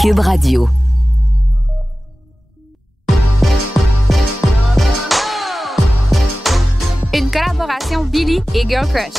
Cube Radio. Une collaboration Billy et Girl Crush.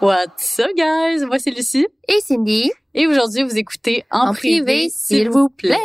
What's up, guys? Moi, c'est Lucie. Et Cindy. Et aujourd'hui, vous écoutez En, En privé, s'il vous plaît.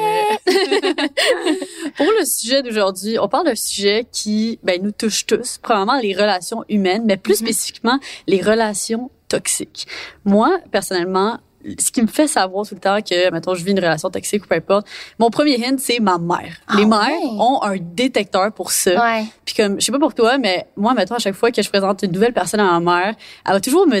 Pour le sujet d'aujourd'hui, on parle d'un sujet qui ben, nous touche tous. Premièrement, les relations humaines, mais plus Mhm. spécifiquement, les relations toxiques. Moi, personnellement, ce qui me fait savoir tout le temps que, mettons, je vis une relation toxique ou peu importe, mon premier hint, c'est ma mère. Ah les mères ouais? ont un détecteur pour ça. Ouais. Puis comme, je sais pas pour toi, mais moi, mettons, à chaque fois que je présente une nouvelle personne à ma mère, elle va toujours me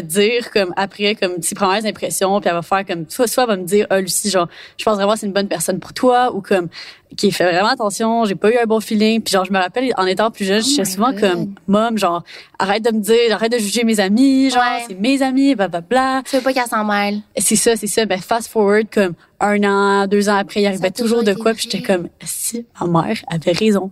dire, comme, après, comme, ses premières impressions, puis elle va faire comme, soit, soit elle va me dire, ah, Lucie, genre, je pense vraiment que c'est une bonne personne pour toi, ou comme, qui fait vraiment attention, j'ai pas eu un bon feeling. Puis genre, je me rappelle, en étant plus jeune, Oh j'étais souvent God. comme, mom, genre, arrête de me dire, arrête de juger mes amis, genre, Ouais. c'est mes amis, blablabla. Tu veux pas qu'elle s'en mêle. C'est ça, c'est ça. Ben, fast forward, comme, un an, deux ans après, il arrivait toujours de quoi, puis j'étais comme, si, ma mère avait raison.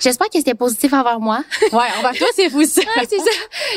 J'espère que c'était positif envers moi. Ouais, envers toi, c'est fou, ça. Ouais, c'est ça.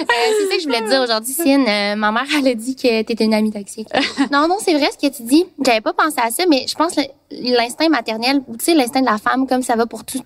Euh, c'est ça que je voulais te dire aujourd'hui, Cine. Euh, ma mère, elle a dit que t'étais une amie toxique. non, non, c'est vrai ce que tu dis. J'avais pas pensé à ça, mais je pense que l'instinct maternel, ou tu sais, l'instinct de la femme, comme ça va pour tout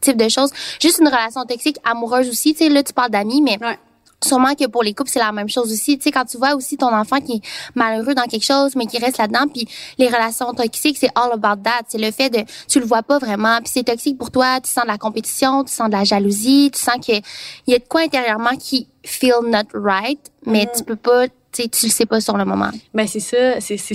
type de choses. Juste une relation toxique, amoureuse aussi. Tu sais, là, tu parles d'amis, mais Ouais. Sûrement que pour les couples, c'est la même chose aussi. Tu sais, quand tu vois aussi ton enfant qui est malheureux dans quelque chose, mais qui reste là-dedans, puis les relations toxiques, c'est all about that. C'est le fait de, tu le vois pas vraiment, puis c'est toxique pour toi, tu sens de la compétition, tu sens de la jalousie, tu sens que il y a de quoi intérieurement qui feel not right, mais tu peux pas, tu sais, tu le sais pas sur le moment. Ben c'est ça, c'est c'est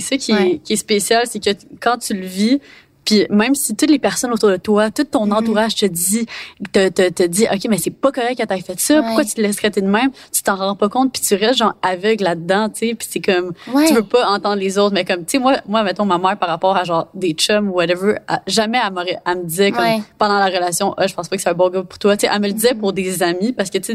ça qui Ouais. est qui est spécial, c'est que quand tu le vis, puis même si toutes les personnes autour de toi, tout ton entourage te dit te, te, te dit OK, mais c'est pas correct que t'aies fait ça, Ouais. pourquoi tu te laisses traiter de même, tu t'en rends pas compte puis tu restes genre aveugle là-dedans, tu sais, puis c'est comme Ouais. tu veux pas entendre les autres mais comme tu sais moi moi mettons ma mère par rapport à genre des chums ou whatever, jamais elle, me disait comme Ouais. pendant la relation, ah, je pense pas que c'est un bon gars pour toi, tu sais, elle me le disait pour des amis parce que tu sais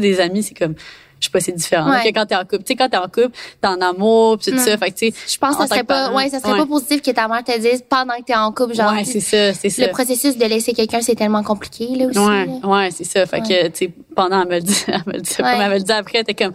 des amis c'est comme je sais pas, c'est différent. Ouais. Que quand t'es en couple, tu sais, quand t'es en couple, t'es en amour, pis tout Mm. ça. Fait que, tu sais, Je pense que ça serait pas, ouais, ça serait ouais. pas positif que ta mère te dise pendant que t'es en couple, genre. Ouais, c'est ça, c'est ça. le processus de laisser quelqu'un, c'est tellement compliqué, là, aussi. Ouais, là. ouais, c'est ça. Fait que, tu sais, pendant, elle me le dit, elle me le dit, elle me le dit après, était comme,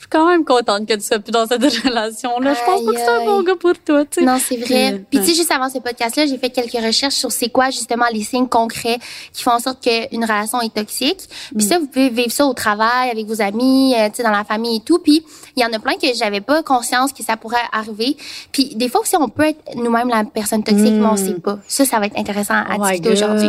je suis quand même contente que tu sois plus dans cette relation-là. Je pense pas que c'est un bon gars pour toi, tu sais. Non, c'est vrai. Puis, ouais. tu sais, juste avant ce podcast-là, j'ai fait quelques recherches sur c'est quoi justement les signes concrets qui font en sorte qu'une relation est toxique. Puis Mm. ça, vous pouvez vivre ça au travail, avec vos amis, euh, tu sais, dans la famille et tout. Puis il y en a plein que j'avais pas conscience que ça pourrait arriver. Puis des fois aussi, on peut être nous-mêmes la personne toxique, mais on sait pas. Ça, ça va être intéressant à Mm. Oh discuter aujourd'hui.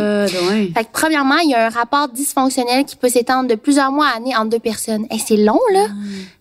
Ouais. Fait que premièrement, il y a un rapport dysfonctionnel qui peut s'étendre de plusieurs mois à années entre deux personnes. Et c'est long, là.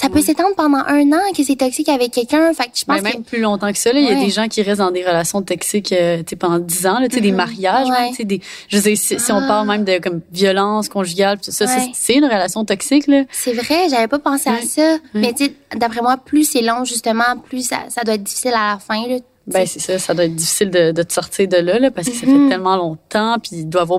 Ça peut s'étendre pendant un an que c'est toxique avec quelqu'un. Fait que je pense Mais que même plus longtemps que ça, là, il y a des gens qui restent dans des relations toxiques, euh, sais, pendant 10 ans, là, tu sais, des mariages, Mm-hmm. Ouais. même, sais, des, je dire, si, si on parle même de, comme, violence conjugale, pis tout ça, Ouais. c'est une relation toxique, là. C'est vrai, j'avais pas pensé à ça. Mais sais, d'après moi, plus c'est long, justement, plus ça, ça doit être difficile à la fin. Là, Ben, c'est ça, ça doit être difficile de, de te sortir de là, là parce que ça fait tellement longtemps, puis il doit y avoir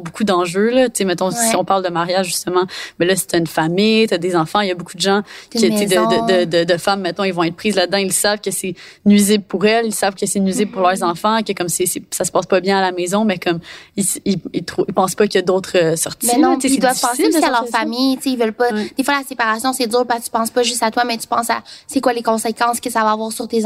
beaucoup d'enjeux, là. Tu sais, mettons, Ouais. si on parle de mariage, justement, mais là, c'est une famille, t'as des enfants, il y a beaucoup de gens qui, sais, de, de, de, de, femmes, mettons, ils vont être prises là-dedans, ils savent que c'est nuisible pour elles, ils savent que c'est nuisible pour leurs enfants, que comme c'est, c'est- ça se passe pas bien à la maison, mais comme, ils, ils, ils, ils pensent pas qu'il y a d'autres euh, sorties. Mais non, là, ils doivent penser aussi à leur famille. Tu sais, ils veulent pas. Ouais. Des fois, la séparation, c'est dur parce que tu penses pas juste à toi, mais tu penses à c'est quoi les conséquences que ça va avoir sur tes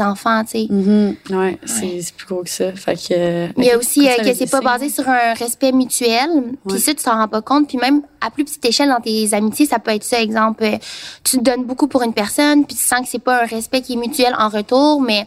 enfants. Tu sais. Mhm. Ouais, c'est c'est plus gros que ça. Fait que, euh, Il y a aussi euh, que c'est pas basé sur un respect mutuel. Puis ça, tu t'en rends pas compte. Puis même à plus petite échelle dans tes amitiés, ça peut être ça. Exemple, euh, tu te donnes beaucoup pour une personne, puis tu sens que c'est pas un respect qui est mutuel en retour, mais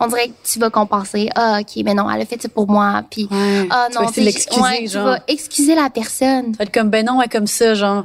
on dirait que tu vas compenser. Ah, ok, mais non, elle a fait ça pour moi. Puis ah vas non, tu ouais, tu vas excuser la personne. Ça va être comme, ben non, ouais, comme ça, genre.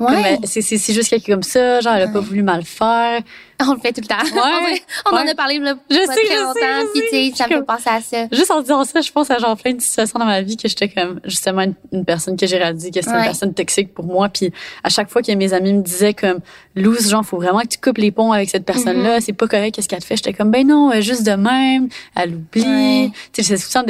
Ouais, euh, c'est c'est c'est juste quelqu'un comme ça, genre elle a pas voulu mal faire. on le fait tout le temps. Ouais. on en a parlé là, Je pas sais, très je longtemps. Puis tu sais, ça me fait penser à ça. Juste en disant ça, je pense à genre plein de situations dans ma vie que j'étais comme justement une, une personne que j'ai réalisé que Ouais. une personne toxique pour moi. Puis à chaque fois que mes amis me disaient comme Luz, genre faut vraiment que tu coupes les ponts avec cette personne-là, Mm-hmm. c'est pas correct qu'est-ce qu'elle te fait? J'étais comme ben non, euh, juste de même, elle oublie. Tu sais, j'essaie tout le temps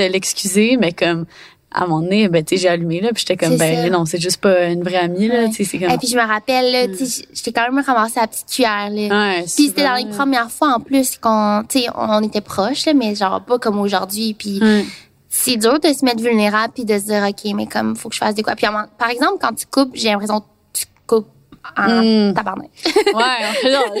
de l'excuser, mais comme à un moment donné, ben tu sais, j'ai allumé là, puis j'étais comme ben non, c'est juste pas une vraie amie là, Ouais. tu sais, c'est comme Et puis je me rappelle, là, tu sais, j'étais quand même ramassé à la petite cuillère. Là. Ouais, Puis c'était dans les premières fois en plus qu'on, tu sais, on était proches, là, mais genre pas comme aujourd'hui. Puis Ouais. c'est dur de se mettre vulnérable puis de se dire ok, mais comme faut que je fasse des quoi. Puis par exemple, quand tu coupes, j'ai l'impression que tu coupes en Mm. tabarnak. ouais, non, je,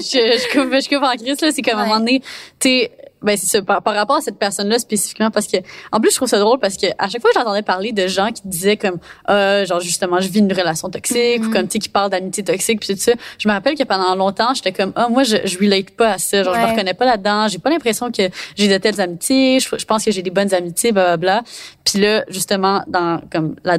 je, coupe, je coupe en crise, là. C'est comme à un moment donné, t'es, ben, c'est ça, par, par rapport à cette personne-là spécifiquement, parce que, en plus, je trouve ça drôle parce que à chaque fois j'entendais parler de gens qui disaient comme, euh, genre, justement, je vis une relation toxique, Mhm. ou comme, tu sais, qui parlent d'amitié toxique, puis tout ça, je me rappelle que pendant longtemps, j'étais comme, ah, moi, je, je relate pas à ça. Genre, je me reconnais pas là-dedans. J'ai pas l'impression que j'ai de telles amitiés. Je, je pense que j'ai des bonnes amitiés, blablabla. Puis là, justement, dans, comme, la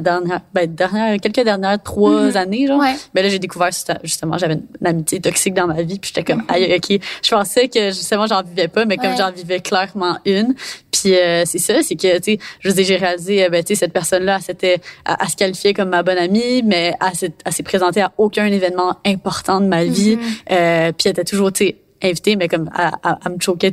dernière, ben, dernière, quelques dernières trois Mhm. années, genre, Ouais. ben là, j'ai découvert juste- justement, j'avais une, une amitié toxique dans ma vie, puis j'étais comme, aïe, ok. Je pensais que justement, j'en vivais pas, mais comme Ouais. Vivais clairement une. Puis euh, c'est ça, c'est que, tu sais, je veux dire, j'ai réalisé, euh, ben, tu sais, cette personne-là, elle, s'était- elle, elle se qualifiait comme ma bonne amie, mais elle, s'est- elle s'est présentée à aucun événement important de ma vie. Mhm. Euh, puis elle était toujours, tu sais, invitée, mais comme elle, elle- elle me choquait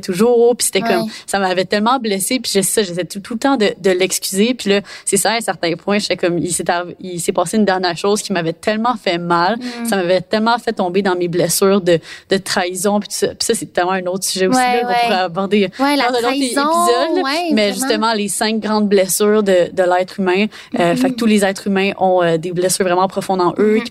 toujours. Puis c'était Ouais. comme, ça m'avait tellement blessée. Puis j'ai ça, j'essaie tout, tout le temps de, de l'excuser. Puis là, c'est ça, à un certain point, j'étais comme, il s'est il s'est passé une dernière chose qui m'avait tellement fait mal. Mhm. Ça m'avait tellement fait tomber dans mes blessures de, de trahison. Puis tout ça, puis ça c'est tellement un autre sujet aussi. Ouais, là, ouais. pourrait aborder Ouais, la lors de l'autre trahison, épisode, là. ouais, mais justement, les cinq grandes blessures de, de l'être humain. Euh, Mhm. Fait que tous les êtres humains ont euh, des blessures vraiment profondes en eux qui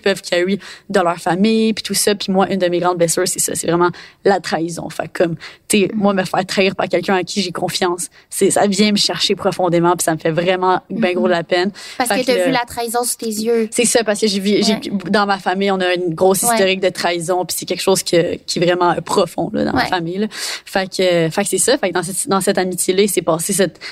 peuvent carry de leur famille puis tout ça. Puis moi, une de mes grandes blessures, c'est ça, c'est vraiment la trahison. Que comme, sais, moi, me faire trahir par quelqu'un à qui j'ai confiance, c'est ça vient me chercher profondément puis ça me fait vraiment bien gros de la peine. Parce Fait que t'as que, vu la trahison sous tes yeux. c'est ça parce que j'ai vu Ouais. dans ma famille on a une grosse Ouais. historique de trahison puis c'est quelque chose que, qui est vraiment profond là, dans ma Ouais. famille là. Fait que fait que c'est ça fait que dans cette dans cette amitié là il s'est passé cette,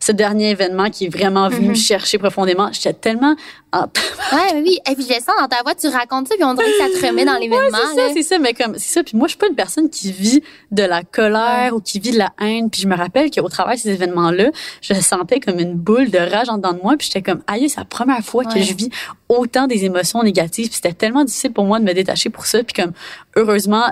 ce dernier événement qui est vraiment venu me chercher profondément j'étais tellement en Ouais, oui. Et puis je sens dans ta voix, tu racontes ça, puis on dirait que ça te remet dans l'événement. c'est ça c'est ça mais comme c'est ça puis moi je suis pas une personne qui vit de la colère ou qui vit de la haine. Puis je me rappelle qu'au travers de ces événements là je sentais comme une boule de rage en dedans de moi. Puis j'étais comme aïe c'est la première fois que je vis autant des émotions négatives. Puis c'était tellement difficile pour moi de me détacher pour ça. Puis comme heureusement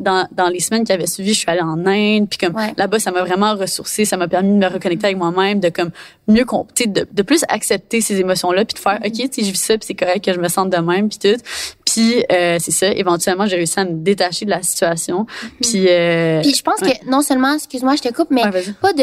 dans, dans les semaines qui avaient suivi je suis allée en Inde puis comme Ouais. là-bas ça m'a vraiment ressourcé ça m'a permis de me reconnecter avec moi-même de comme mieux de, de plus accepter ces émotions là puis de faire ok tu sais je vis ça puis c'est correct que je me sente de même puis tout puis euh, c'est ça éventuellement j'ai réussi à me détacher de la situation puis euh, Puis je pense ouais. que non seulement, excuse-moi, je te coupe, mais Ouais, pas de,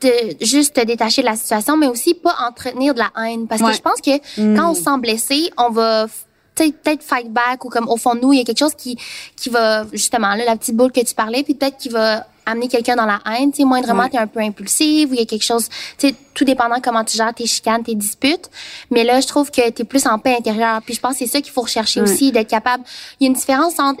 de juste te détacher de la situation, mais aussi pas entretenir de la haine. Parce que je pense que Mm. quand on se sent blessé, on va peut-être fight back ou comme au fond de nous, il y a quelque chose qui, qui va, justement, là, la petite boule que tu parlais, puis peut-être qui va amener quelqu'un dans la haine, tu sais, moindrement, Ouais. t'es un peu impulsive, ou il y a quelque chose, tu sais, tout dépendant comment tu gères tes chicanes, tes disputes. Mais là, je trouve que t'es plus en paix intérieure. Puis je pense que c'est ça qu'il faut rechercher Ouais. aussi, d'être capable. Il y a une différence entre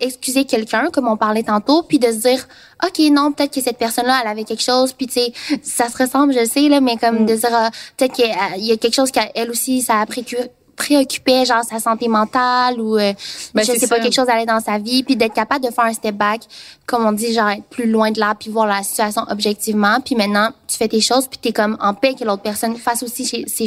excuser quelqu'un, comme on parlait tantôt, puis de se dire, OK, non, peut-être que cette personne-là, elle avait quelque chose, puis tu sais, ça se ressemble, je le sais, là, mais comme Mm. de dire, ah, peut-être qu'il y a quelque chose qu'elle aussi, ça a précu- préoccupait genre sa santé mentale ou euh, Ben, je sais pas ça. quelque chose allait dans sa vie puis d'être capable de faire un step back comme on dit genre être plus loin de là puis voir la situation objectivement puis maintenant tu fais tes choses puis t'es comme en paix que l'autre personne fasse aussi ses, ses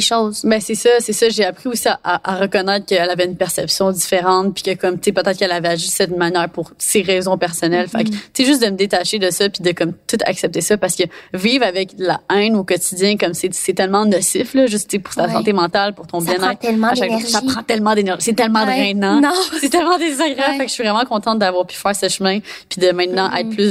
choses Ben c'est ça, c'est ça. J'ai appris aussi à, à- à reconnaître qu'elle avait une perception différente, puis que comme tu sais peut-être qu'elle avait agi de cette manière pour ses raisons personnelles. Fait que tu sais juste de me détacher de ça, puis de comme tout accepter ça, parce que vivre avec la haine au quotidien, comme c'est c'est tellement nocif là, juste pour ta Ouais. santé mentale, pour ton bien-être. Chaque fois, Ça prend tellement d'énergie, c'est tellement Ouais. drainant, Non. c'est tellement désagréable. Ouais. Fait que je suis vraiment contente d'avoir pu faire ce chemin, puis de maintenant être plus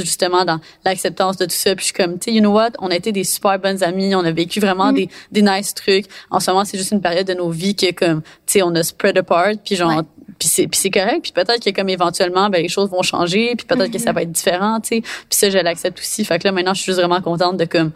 justement dans l'acceptance de tout ça. Puis je suis comme, tu sais, you know what, on a été des super bonnes amies, on a vécu vraiment des des nice trucs. En ce moment, c'est juste une période de nos vies que comme, tu sais, on a spread apart, puis genre Ouais. puis c'est puis c'est correct puis peut-être que comme éventuellement ben les choses vont changer puis peut-être que ça va être différent tu sais puis ça je l'accepte aussi fait que là maintenant je suis juste vraiment contente de comme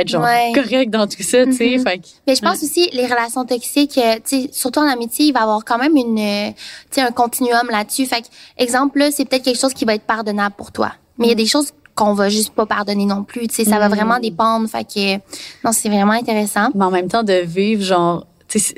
être genre Ouais. correct dans tout ça tu sais fait que Mais je pense aussi les relations toxiques, euh, tu sais, surtout en amitié, il va y avoir quand même une, euh, tu sais, un continuum là-dessus. Fait que, exemple là, c'est peut-être quelque chose qui va être pardonnable pour toi, mais il y a des choses qu'on va juste pas pardonner non plus. Tu sais, ça va Mm. vraiment dépendre. Fait que, non, c'est vraiment intéressant. mais en même temps de vivre genre tu sais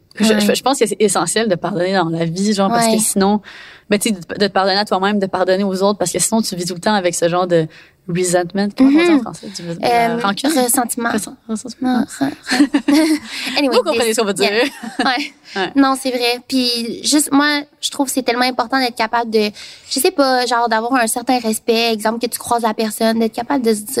je, Ouais. je, je pense que c'est essentiel de pardonner dans la vie genre parce Ouais. que sinon ben tu sais de, de te pardonner à toi-même de pardonner aux autres parce que sinon tu vis tout le temps avec ce genre de resentment comment on dit en Mhm. français de la Euh, rancune? ressentiment. Ressent- ressentiment. Non, anyway, vous comprenez ce qu'on veut dire yeah. Ouais. Ouais. Non, c'est vrai. Puis juste moi, je trouve que c'est tellement important d'être capable de, je sais pas, genre d'avoir un certain respect, exemple que tu croises la personne, d'être capable de se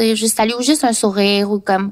dire juste salut ou juste un sourire ou comme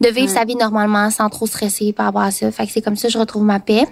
de vivre Ouais. sa vie normalement sans trop stresser par rapport à ça. Fait que c'est comme ça que je retrouve ma paix.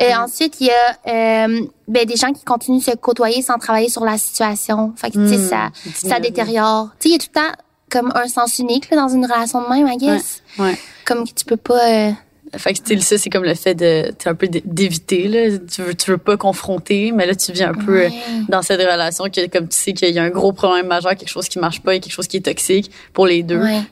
Euh, Ensuite, il y a euh, ben, des gens qui continuent de se côtoyer sans travailler sur la situation. Fait que tu sais Mm. ça, ça détériore. Tu sais, il y a tout le temps comme un sens unique là, dans une relation de même, I guess ouais comme que tu peux pas euh, fait que, ça, c'est comme le fait de, un peu d'éviter, là. Tu veux, tu veux pas confronter, mais là, tu viens un peu euh, Ouais. dans cette relation que, comme tu sais qu'il y a un gros problème majeur, quelque chose qui marche pas et quelque chose qui est toxique pour les deux. Ouais.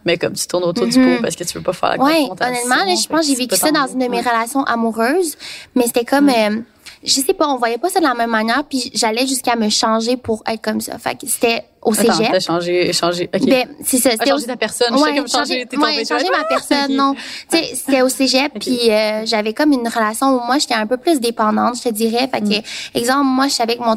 Mais comme tu tournes autour du Mhm. pot parce que tu veux pas faire la Ouais, confrontation. honnêtement, là, je pense j'ai vécu ça dans une de mes relations amoureuses, mais c'était comme, euh, je sais pas, on voyait pas ça de la même manière, puis j'allais jusqu'à me changer pour être comme ça. Fait que c'était au Attends, cégep. t'as changé, changé. OK. Ben, c'est ça. C'était au changé ta personne. Ouais, comme changer, changer, t'es ouais, changer ma personne, non. Tu sais, c'était au cégep, Ok. puis euh, j'avais comme une relation où moi, j'étais un peu plus dépendante, je te dirais. Fait que, Mm. exemple, moi, je savais que mon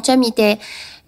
chum, il était...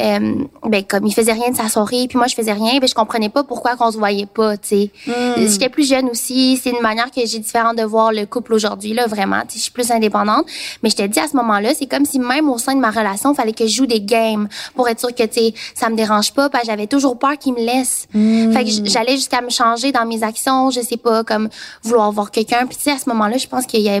Euh, ben comme il faisait rien de sa soirée puis moi je faisais rien ben je comprenais pas pourquoi qu'on se voyait pas tu sais. Mm. j'étais plus jeune aussi c'est une manière que j'ai différente de voir le couple aujourd'hui là vraiment tu sais je suis plus indépendante. Mais je te dis à ce moment-là c'est comme si même au sein de ma relation il fallait que je joue des games pour être sûr que tu sais ça me dérange pas parce que j'avais toujours peur qu'il me laisse. Fait que j'allais jusqu'à me changer dans mes actions je sais pas comme vouloir voir quelqu'un. Puis tu sais à ce moment-là je pense qu'il y avait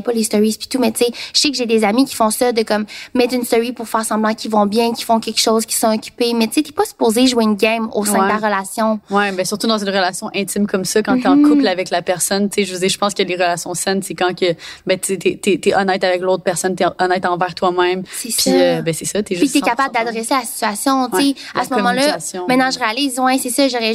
pas les stories puis tout mais tu sais je sais que j'ai des amis qui font ça de comme mettre une story pour faire semblant qu'ils vont bien qu'ils font quelque chose sont occupés mais tu sais t'es pas supposé jouer une game au sein Ouais. de ta relation Ouais, ben surtout dans une relation intime comme ça, quand t'es en Mhm. couple avec la personne, tu sais, je veux dire, je pense que les relations saines, c'est quand que, ben, tu t'es honnête avec l'autre personne, t'es honnête envers toi-même. C'est Puis, ça. euh, ben, c'est ça, t'es puis juste. t'es capable 100% d'adresser la situation, tu sais. Ouais, la à ce moment-là, maintenant je réalise, ouais, c'est ça, j'aurais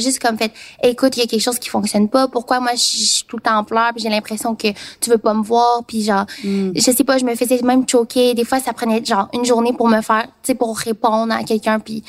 juste comme fait, écoute, il y a quelque chose qui fonctionne pas. Pourquoi moi je je suis tout le temps en pleurs, puis j'ai l'impression que tu veux pas me voir, puis genre, Mm. je sais pas, je me faisais même choquer. Des fois, ça prenait genre une journée pour me faire, tu sais, pour répondre à quelqu'un, puis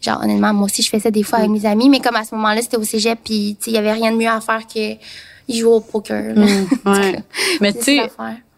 genre honnêtement, moi aussi je fais ça des fois avec mes amis, mais comme à ce moment-là c'était au cégep, puis tu sais, il y avait rien de mieux à faire que jouer au poker. là. Mm, ouais. Mais tu sais.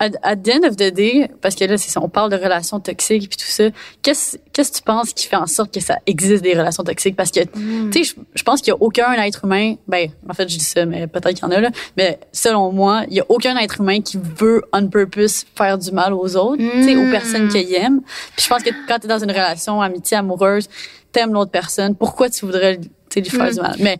At, at the end of the day, parce que là, c'est ça, on parle de relations toxiques puis tout ça. Qu'est-ce, qu'est-ce que tu penses qui fait en sorte que ça existe des relations toxiques? Parce que, Mm. tu sais, je, pense qu'il y a aucun être humain, ben, en fait, je dis ça, mais peut-être qu'il y en a, là. Mais selon moi, il y a aucun être humain qui veut on purpose faire du mal aux autres, tu sais, aux Mm. personnes qu'il aime. Puis je pense que quand t'es dans une relation amitié amoureuse, t'aimes l'autre personne, pourquoi tu voudrais, tu sais, lui faire du mal? Mais,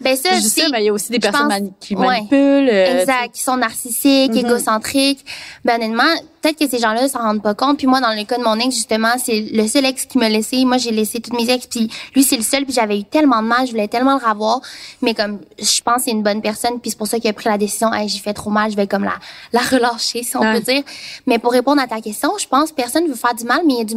Ben ça, je dis ça, mais il y a aussi des je personnes pense- mani- qui ouais. manipulent. euh, Exact, qui sont narcissiques, Mhm. égocentriques. Ben honnêtement, peut-être que ces gens-là s'en rendent pas compte. Puis moi, dans le cas de mon ex, justement, c'est le seul ex qui m'a laissé. Moi, j'ai laissé toutes mes ex, puis lui, c'est le seul. Puis j'avais eu tellement de mal, je voulais tellement le revoir. Mais comme, je pense que c'est une bonne personne, puis c'est pour ça qu'il a pris la décision, hey, j'ai fait trop mal, je vais comme la, la relâcher, si on Ouais. peut dire. Mais pour répondre à ta question, je pense que personne veut faire du mal, mais il y a du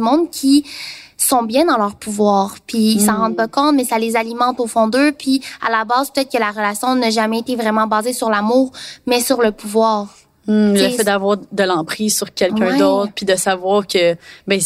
monde qui sont bien dans leur pouvoir, puis ils s'en rendent pas compte, mais ça les alimente au fond d'eux, puis à la base peut-être que la relation n'a jamais été vraiment basée sur l'amour, mais sur le pouvoir. Hmm, le fait d'avoir de l'emprise sur quelqu'un Ouais. d'autre puis de savoir que ben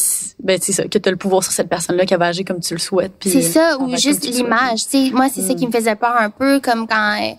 ben c'est ça que tu as le pouvoir sur cette personne là qui va agir comme tu le souhaites C'est ça, ou juste l'image. Tu sais, moi, c'est ça qui me faisait peur un peu, comme quand, euh,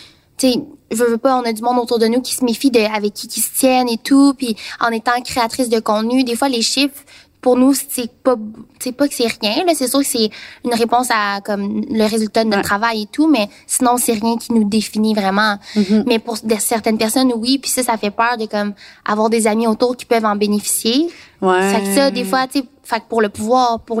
tu sais, je veux pas, on a du monde autour de nous qui se méfie de avec qui qui se tiennent et tout, puis en étant créatrice de contenu, des fois les chiffres pour nous c'est pas c'est pas que c'est rien là c'est sûr que c'est une réponse à comme le résultat de notre Ouais. travail et tout mais sinon c'est rien qui nous définit vraiment Mhm. mais pour certaines personnes oui puis ça ça fait peur de comme avoir des amis autour qui peuvent en bénéficier Ouais. fait que ça des fois tu fait que pour le pouvoir pour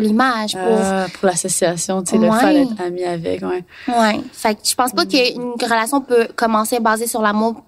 l'image pour Euh, pour l'association, tu sais, le fait d'être ami avec, ouais. Ouais. Fait que je pense pas qu'une relation peut commencer basée sur l'amour.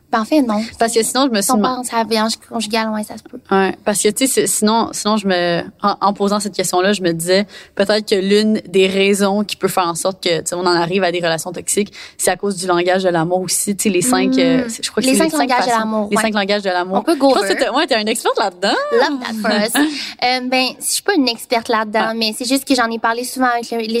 Ben, en fait, non. Parce que sinon, je me suis on pense à la violence conjugale, ouais, ça se peut. Ouais, parce que tu sais c'est- sinon sinon je me en, en posant cette question-là, je me disais peut-être que l'une des raisons qui peut faire en sorte que tu sais on en arrive à des relations toxiques, c'est à cause du langage de l'amour aussi, tu sais les cinq Mm. euh, c'est- je crois que Les c'est cinq langages de l'amour, Les ouais. cinq langages de l'amour. On peut go Je pense que ouais, t'es une experte là-dedans. Love that us. euh, ben, je suis pas une experte là-dedans, mais c'est juste que j'en ai parlé souvent avec le- les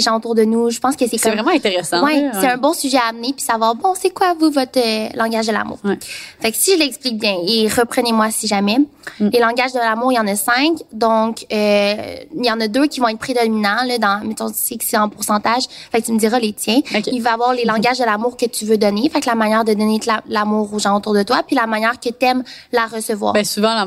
gens autour de nous. Je pense que c'est C'est comme... vraiment intéressant. Ouais, c'est un bon sujet à amener puis savoir bon c'est quoi vous votre euh, langage de l'amour? Ouais. Fait que si je l'explique bien et reprenez-moi si jamais. Mm. Les langages de l'amour, il y en a cinq. Donc euh, il y en a deux qui vont être prédominants là dans mettons tu sais que c'est en pourcentage. Fait que tu me diras les tiens. Ok. Il va y avoir les langages de l'amour que tu veux donner, fait que la manière de donner de l'amour aux gens autour de toi puis la manière que tu aimes la recevoir. Ben souvent la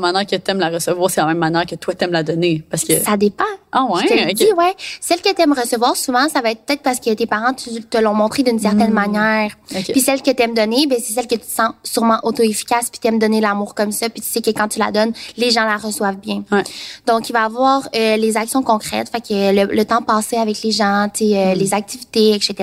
manière que t'aimes la recevoir, c'est la même manière que toi t'aimes la donner parce que Ça dépend. Ah ouais, Je te dis, ouais. Celle que t'aimes recevoir, souvent, ça va être peut-être parce que tes parents te l'ont montré d'une certaine manière. Hmm. Ok. Puis celle que t'aimes donner, ben c'est celle que tu te sens sûrement auto-efficace, puis t'aimes donner l'amour comme ça, puis tu sais que quand tu la donnes, les gens la reçoivent bien. Ouais. Donc, il va avoir euh, les actions concrètes, fait que le, le temps passé avec les gens, tu euh, les activités, etc.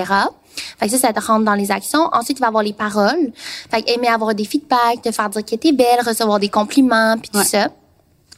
Fait que ça, ça te rentre dans les actions. Ensuite, il va avoir les paroles. Fait que aimer avoir des feedbacks, te faire dire que t'es belle, recevoir des compliments, puis tout Ouais. ça.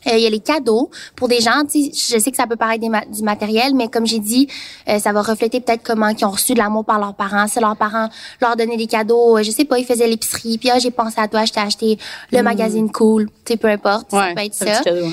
Euh, il y a les cadeaux pour des gens. Je sais que ça peut paraître des ma- du matériel, mais comme j'ai dit, euh, ça va refléter peut-être comment ils ont reçu de l'amour par leurs parents. Si leurs parents leur donnaient des cadeaux, euh, je sais pas, ils faisaient l'épicerie, puis ah, j'ai pensé à toi, je t'ai acheté le magazine cool. Tu peu importe, ça Ouais, peut être ça. cadeau, ouais.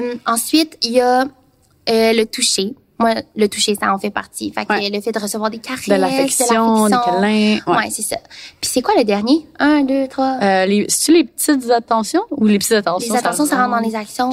Euh, ensuite, il y a euh, le toucher. Moi, le toucher, ça en fait partie. Fait que Ouais. le fait de recevoir des caresses, De l'affection, des câlins. Ouais. Ouais, c'est ça. Puis c'est quoi le dernier? Un, deux, trois. Euh, les, c'est-tu les petites attentions ou les petites attentions? les attentions, ça rentre dans les actions.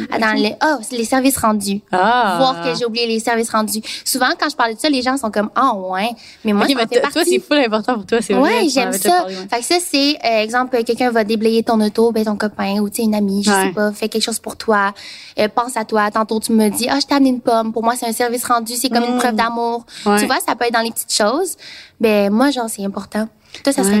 Ah, dans les, oh, c'est les services rendus. Ah. Voir que j'ai oublié les services rendus. Souvent, quand je parle de ça, les gens sont comme, ah, ouais. Mais moi, Ok, ça en mais fait toi, partie. c'est full important pour toi, c'est vrai. Ouais, j'aime ça. parlé, ouais. Fait que ça, c'est, euh, exemple, quelqu'un va déblayer ton auto, ben, ton copain ou, tu une amie, je sais pas, fait quelque chose pour toi, euh, pense à toi. Tantôt, tu me dis, ah, je t'ai amené une pomme. Pour moi, c'est un service rendu, c'est comme une Mm. preuve d'amour. Ouais. Tu vois, ça peut être dans les petites choses. Ben, moi, genre, c'est important. Toi, ça serait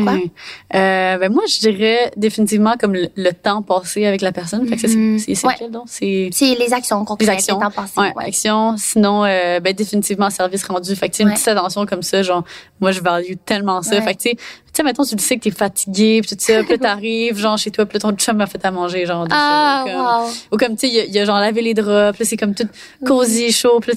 quoi? Ouais. Euh, ben moi, je dirais définitivement comme le, le temps passé avec la personne. Fait que c'est, Mhm. c'est, Ouais. quel donc? C'est C'est les actions les concrètes, actions. le temps passé. Ouais, ouais. actions. Sinon, euh, ben définitivement service rendu. Fait que une petite attention comme ça, genre moi je value tellement ça. Fait que tu sais, tu sais mettons tu le sais que t'es fatigué, puis tout ça, puis là, t'arrives genre chez toi, puis ton chum m'a fait à manger genre Ah, ou comme, wow. ou comme tu sais il y a- il y, a genre lavé les draps, puis là c'est comme tout cosy chaud, puis là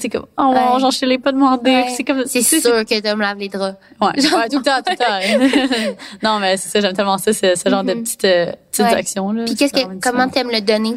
t'es comme oh Ouais. genre je te l'ai pas demandé, Ouais. puis c'est comme C'est sûr que tu me laves les draps. Ouais, ouais, tout le temps, tout le temps. non, mais c'est ça, j'aime tellement ça, ce, ce genre de Mhm. petites, euh, petites actions. Là. Puis qu'est-ce C'est que, comment t'aimes le donner?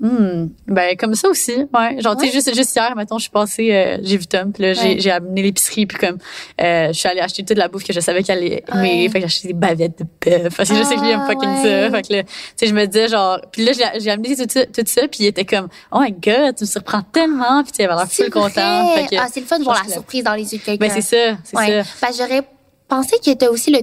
Hmm, Ben, comme ça aussi, ouais. Genre, tu sais, juste, juste hier, mettons, je suis passée, euh, j'ai vu Tom, puis là, j'ai, Ouais. j'ai amené l'épicerie, puis comme, euh, je suis allée acheter toute la bouffe que je savais qu'elle allait aimer. Ouais. Fait que j'ai acheté des bavettes de bœuf, parce que je sais que lui aime Ah, fucking ça. Fait que là, tu sais, je me disais, genre, puis là, j'ai, j'ai amené tout ça, tout ça, puis il était comme, oh my god, tu me surprends tellement, puis tu sais, il avait l'air full content. Fait que, ah, c'est le fun de voir la surprise dans les yeux de quelqu'un. ben, c'est ça, c'est ça. Ben, j'aurais pensé que t'as aussi le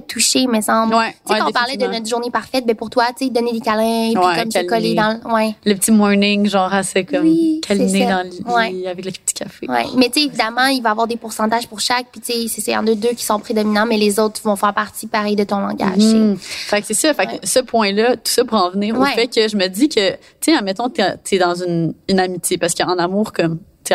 toucher, mais semble. Ouais, Tu sais, ouais, quand on parlait de notre journée parfaite, ben, pour toi, tu sais, donner des câlins, puis comme se câliner. coller dans le, ouais. Le petit morning, genre, assez comme, Oui, ça. dans le lit, avec le petit café. Ouais. Mais tu sais, évidemment, il va y avoir des pourcentages pour chaque, puis tu sais, c'est- c'est en deux deux qui sont prédominants, mais les autres vont faire partie, pareil, de ton langage. Mhm. Fait que c'est ça. Fait que ce point-là, tout ça pour en venir au fait que je me dis que, tu sais, admettons, t'es, t'es dans une, une amitié, parce qu'en amour, comme, tu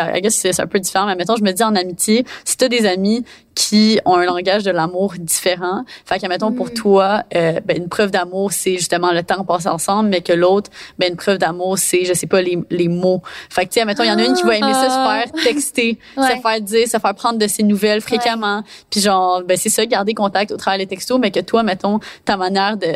sais, I guess c'est, un peu différent, mais admettons, je me dis en amitié, si t'as des amis qui ont un langage de l'amour différent, fait que, admettons, pour Mm. toi, euh, ben, une preuve d'amour, c'est justement le temps passé ensemble, mais que l'autre, ben, une preuve d'amour, c'est, je sais pas, les, les mots. Fait que, tu sais, admettons, il y en a une qui va aimer ça se faire texter, Ouais. se faire dire, se faire prendre de ses nouvelles fréquemment. Puis genre, ben c'est ça, garder contact au travers des textos, mais que toi, mettons, ta manière de,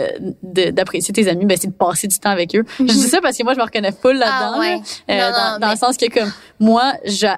de- d'apprécier tes amis, ben c'est de passer du temps avec eux. Je dis ça parce que moi, je me reconnais full là-dedans. Ah ouais. là. Euh, Non, dans non, dans mais- le sens que comme moi, j'ai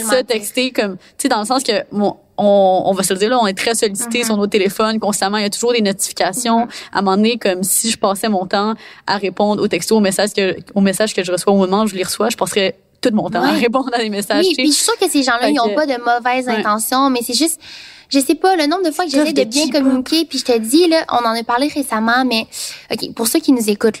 ça texter comme, tu sais, dans le sens que mon on, on va se le dire là, on est très sollicité Mm-hmm. sur nos téléphones constamment. Il y a toujours des notifications. À un moment donné, comme si je passais mon temps à répondre aux textos, aux messages que, aux messages que je reçois au moment où je les reçois, je passerais tout mon temps à répondre à des messages. Oui, puis je suis sûre que ces gens-là, ils n'ont pas de mauvaises Ouais. intentions, mais c'est juste, je sais pas, le nombre de fois que j'essaie de bien communiquer, puis je te dis, là, on en a parlé récemment, mais, OK, pour ceux qui nous écoutent,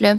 là,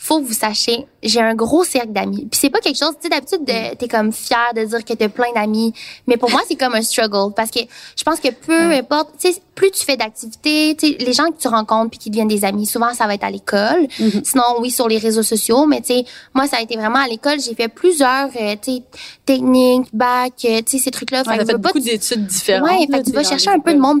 faut que vous sachiez, j'ai un gros cercle d'amis. Puis c'est pas quelque chose, tu sais, d'habitude, Mm. t'es comme fier de dire que t'as plein d'amis, mais pour moi, c'est comme un struggle, parce que je pense que peu importe, tu sais, plus tu fais d'activités, tu sais, les gens que tu rencontres puis qui deviennent des amis, souvent, ça va être à l'école. Mm-hmm. Sinon, oui, sur les réseaux sociaux, mais tu sais, moi, ça a été vraiment à l'école, j'ai fait plusieurs, euh, tu sais, techniques, bac, euh, tu sais, ces trucs-là. Ouais, Fait t'as fait beaucoup d'études différentes. Ouais, là, fait que tu vas chercher un peu de monde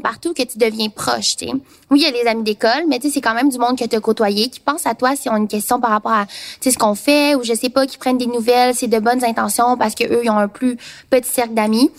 partout que tu deviens proche, tu sais. Oui, il y a les amis d'école, mais tu sais, c'est quand même du monde que tu as côtoyé, qui pense à toi si on a une question par rapport à, ce qu'on fait, ou je sais pas, qui prennent des nouvelles, c'est de bonnes intentions parce que eux, ils ont un plus petit cercle d'amis.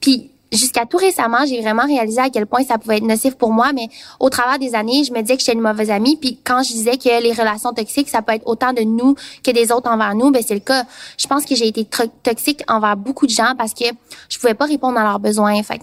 Puis, jusqu'à tout récemment, j'ai vraiment réalisé à quel point ça pouvait être nocif pour moi, mais au travers des années, je me disais que j'étais une mauvaise amie, puis quand je disais que les relations toxiques, ça peut être autant de nous que des autres envers nous, ben c'est le cas. Je pense que j'ai été toxique envers beaucoup de gens parce que je pouvais pas répondre à leurs besoins. Fait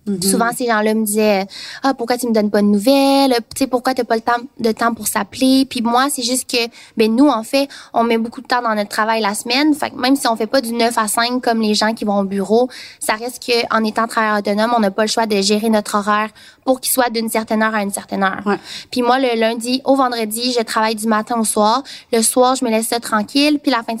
que Souvent, ces gens-là me disaient ah pourquoi tu me donnes pas de nouvelles, tu sais pourquoi t'as pas le temps de temps pour s'appeler. Puis moi, c'est juste que ben nous en fait, on met beaucoup de temps dans notre travail la semaine. Fait que même si on fait pas du 9 à 5 comme les gens qui vont au bureau, ça reste que en étant travailleur autonome, on n'a pas le choix de gérer notre horaire pour qu'il soit d'une certaine heure à une certaine heure. Ouais. Puis moi, le lundi au vendredi, je travaille du matin au soir. Le soir, je me laisse ça tranquille. Puis la fin de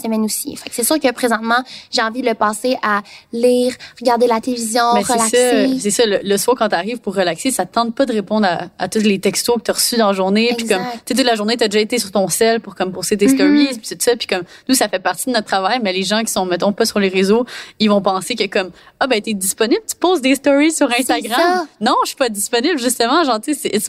semaine aussi. Fait que c'est sûr que présentement, j'ai envie de le passer à lire, regarder la télévision, c'est relaxer. Ça, le, soir quand t'arrives pour relaxer, ça te tente pas de répondre à, à tous les textos que t'as reçus dans la journée, puis comme tu toute la journée t'as déjà été sur ton sel pour comme poster tes mm-hmm. stories, puis tout ça, puis comme nous ça fait partie de notre travail, mais les gens qui sont mettons pas sur les réseaux, ils vont penser que comme ah ben t'es disponible, tu poses des stories sur Instagram. Non, je suis pas disponible justement, genre tu sais, it's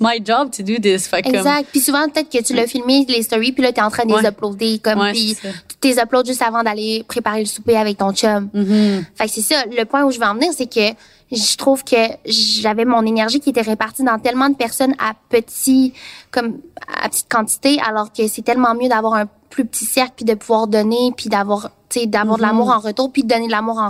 my job to do this. Fait exact. Puis souvent peut-être que tu l'as filmé les stories, puis là t'es en train de les uploader comme puis tu t'es uploads juste avant d'aller préparer le souper avec ton chum. Mm-hmm. Fait que c'est ça. Le point où je veux en venir, c'est que je trouve que j'avais mon énergie qui était répartie dans tellement de personnes à petit comme à petite quantité alors que c'est tellement mieux d'avoir un plus petit cercle puis de pouvoir donner puis d'avoir tu sais d'avoir de l'amour mm-hmm. en retour puis de donner de l'amour en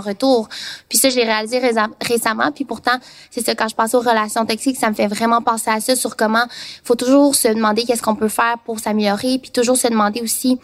retour puis ça je l'ai réalisé récemment puis pourtant c'est ça quand je pense aux relations toxiques ça me fait vraiment penser à ça sur comment faut toujours se demander qu'est-ce qu'on peut faire pour s'améliorer puis toujours se demander aussi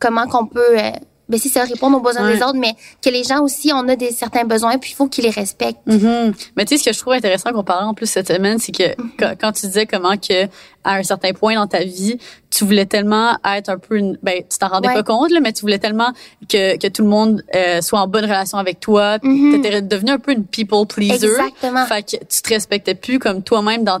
comment qu'on peut euh, ben c'est ça répondre aux besoins des autres mais que les gens aussi on a des certains besoins puis il faut qu'ils les respectent mm-hmm. mais tu sais ce que je trouve intéressant qu'on parlait en plus cette semaine c'est que mm-hmm. quand, tu disais comment que à un certain point dans ta vie tu voulais tellement être un peu une, ben tu t'en rendais pas compte là mais tu voulais tellement que, que tout le monde euh, soit en bonne relation avec toi. Mm-hmm. tu étais devenu un peu une people pleaser. Exactement. fait que tu te respectais plus comme toi-même dans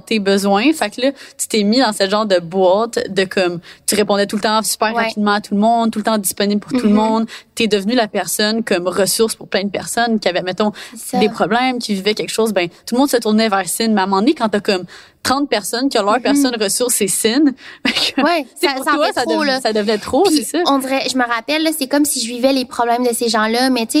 tes besoins. Fait que là tu t'es mis dans ce genre de boîte de comme tu répondais tout le temps super rapidement à tout le monde tout le temps disponible pour tout le monde t'es devenue la personne comme ressource pour plein de personnes qui avaient, mettons, des problèmes, qui vivaient quelque chose. Ben, tout le monde se tournait vers Cine. Mais à un moment donné, quand t'as comme 30 personnes qui ont leur mm-hmm. personne ressource, c'est Cine. ouais, ça, pour ça, toi, ça, trop, ça, devenait trop, c'est ça? On dirait, je me rappelle, c'est comme si je vivais les problèmes de ces gens-là. Mais tu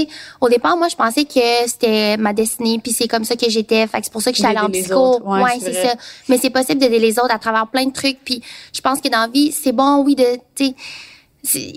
sais, au départ, moi, je pensais que c'était ma destinée, puis c'est comme ça que j'étais. Fait c'est pour ça que j'étais allée en psycho. Ouais, c'est ça. Mais c'est possible d'aider les autres à travers plein de trucs. Puis je pense que dans la vie, c'est bon, oui, de, tu sais,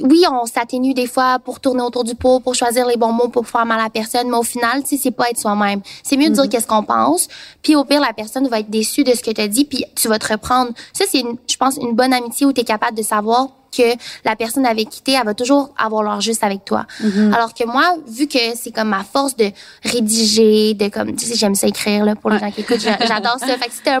oui, on s'atténue des fois pour tourner autour du pot, pour choisir les bons mots pour faire mal à la personne, mais au final, tu sais, c'est pas être soi-même. C'est mieux de dire mm-hmm. qu'est-ce qu'on pense, puis au pire, la personne va être déçue de ce que tu as dit, puis tu vas te reprendre. Ça, c'est, je pense, une bonne amitié où tu es capable de savoir que la personne avait quitté, elle va toujours avoir leur juste avec toi. Mm-hmm. Alors que moi, vu que c'est comme ma force de rédiger, de comme, tu sais, j'aime ça écrire, là, pour les gens qui écoutent, j'adore ça. Fait que si t'as un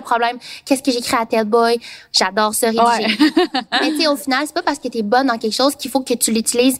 problème, qu'est-ce que j'écris à tel boy? J'adore ça, rédiger. Mais tu sais, au final, c'est pas parce que t'es bonne dans quelque chose qu'il faut que tu l'utilises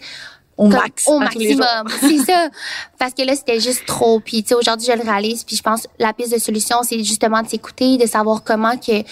au max au maximum c'est ça parce que là c'était juste trop puis tu sais aujourd'hui je le réalise puis je pense la piste de solution c'est justement de s'écouter de savoir comment que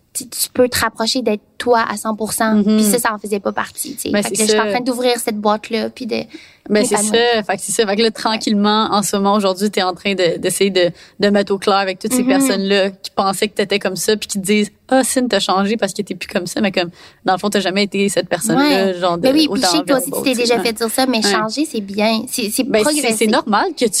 tu, peux te rapprocher d'être toi à 100 mm-hmm. Puis ça, ça en faisait pas partie. Tu sais. Ben, fait que je suis en train d'ouvrir cette boîte-là, puis de... Ben, c'est ça. Fait que c'est ça. Fait que là, tranquillement, en ce moment, aujourd'hui, tu es en train d'essayer de, de, mettre au clair avec toutes ces mm-hmm. personnes-là qui pensaient que tu étais comme ça, puis qui te disent « Ah, oh, t'as changé parce que t'es plus comme ça. » Mais comme, dans le fond, t'as jamais été cette personne-là, genre de Mais oui, puis je sais que toi aussi, tu t'es déjà fait dire ça, mais changer, c'est bien. C'est ben, C'est normal que tu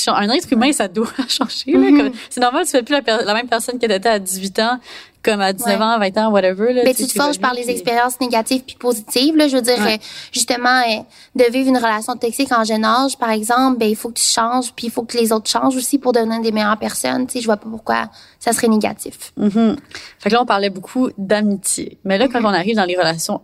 changes. Un être humain, ça doit changer. Mm-hmm. C'est normal, tu fais plus la, la même personne que t'étais à 18 ans comme à 19 ans, 20 ans, whatever. Là, ben, tu te forges par les expériences négatives puis positives. Là, je veux dire, euh, justement, euh, de vivre une relation toxique en jeune âge, par exemple, ben il faut que tu changes, puis il faut que les autres changent aussi pour devenir des meilleures personnes. Tu sais, je vois pas pourquoi ça serait négatif. Mm-hmm. Fait que là, on parlait beaucoup d'amitié. Mais là, quand mm-hmm. on arrive dans les relations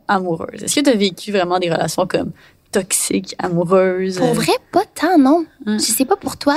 amoureuses, est-ce que tu as vécu vraiment des relations comme toxiques, amoureuses? Pour vrai, pas tant, non. Je sais pas pour toi.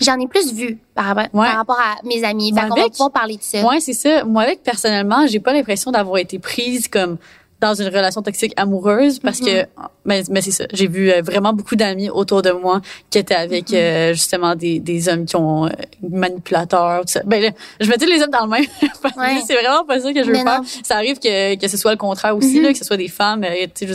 J'en ai plus vu par, rapport à mes amis. Fait qu'on va pouvoir parler de ça. Ouais, c'est ça. Moi, avec, personnellement, j'ai pas l'impression d'avoir été prise comme dans une relation toxique amoureuse parce que mm-hmm. mais, mais c'est ça j'ai vu euh, vraiment beaucoup d'amis autour de moi qui étaient avec mm-hmm. euh, justement des, des hommes qui ont euh, manipulateurs tout ça. ben là, je mettais les hommes dans le même c'est vraiment pas ça que je veux faire ça arrive que, que ce soit le contraire aussi là, mm-hmm. que ce soit des femmes tu sais je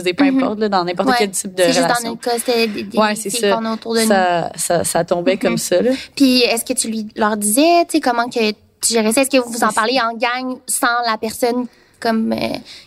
dis peu importe là, dans n'importe quel type de relation juste dans cas c'était des, des ouais, c'est ça. autour de ça, ça ça tombait comme ça là. puis est-ce que tu lui leur disais tu sais comment que tu gérais ça? Est-ce que vous vous en parlez en gang sans la personne comme euh,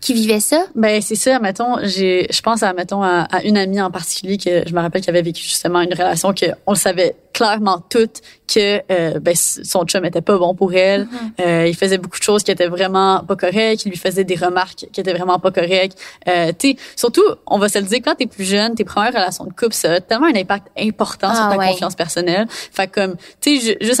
qui vivait ça? Ben c'est ça. Mettons, j'ai, je pense à mettons à, une amie en particulier que je me rappelle qui avait vécu justement une relation que on le savait clairement toutes que euh, ben, son chum était pas bon pour elle. Mm-hmm. euh, il faisait beaucoup de choses qui étaient vraiment pas correctes. Il lui faisait des remarques qui étaient vraiment pas correctes. Euh, surtout, on va se le dire, quand t'es plus jeune, tes premières relations de couple, ça a tellement un impact important sur ah, ta confiance personnelle. Fait comme, tu sais, juste,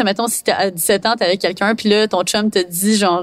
admettons, si t'es à 17 ans, t'es avec quelqu'un, puis là, ton chum te dit genre...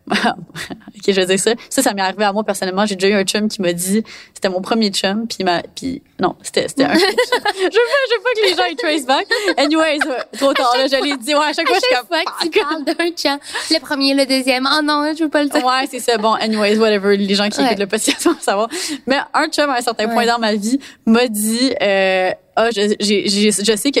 Ok, je vais dire ça. Ça, ça m'est arrivé à moi personnellement. J'ai déjà eu un chum qui m'a dit... C'était mon premier chum, puis ma... Puis, non, c'était c'était un... je veux pas, je veux pas que les gens ils trace back. Anyways, trop tard, là, je l'ai dit. Ouais, à chaque fois, je suis comme. Fois que tu parles d'un chien, le premier, le deuxième. Oh non, je veux pas le dire. Ouais, c'est ça. Bon, anyways, whatever. Les gens qui écoutent le podcast vont savoir. Mais un chum, à un certain point dans ma vie, m'a dit, euh, ah, je, j'ai- j'ai- je sais que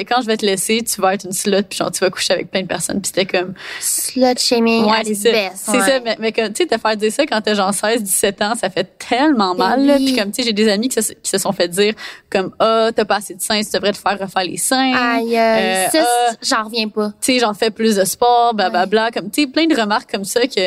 quand je vais te laisser, tu vas être une slut, puis genre, tu vas coucher avec plein de personnes. Puis c'était comme, Slut shaming ouais, c'est ouais. ça, mais, mais que, tu sais, te faire dire ça quand t'as genre 16, 17 ans, ça fait tellement Ben mal, là. oui. Puis comme, tu sais, j'ai des amis qui se, qui se sont fait dire, comme, ah, t'as pas assez de seins, tu devrais te faire refaire les seins. Aïe, Euh, ça, ah, j'en reviens pas. tu sais, j'en fais plus de sport, blablabla, comme, tu sais, plein de remarques comme ça que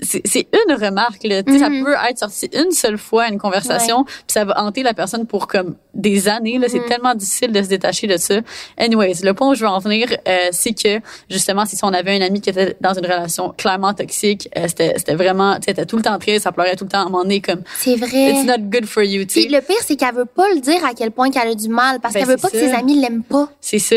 c'est une remarque, là. Ça Mhm. peut être sorti une seule fois à une conversation, puis ça va hanter la personne pour comme des années, là. C'est Mhm. tellement difficile de se détacher de ça. Anyways, le point où je veux en venir, euh, c'est que, justement, si on avait un ami qui était dans une relation clairement toxique, euh, c'était c'était vraiment, tu sais, tout le temps triste, ça pleurait tout le temps, à un moment donné, comme, C'est vrai. it's not good for you, tu le pire, c'est qu'elle veut pas le dire à quel point qu'elle a du mal parce Ben, qu'elle veut pas que ses amis l'aiment pas. C'est ça,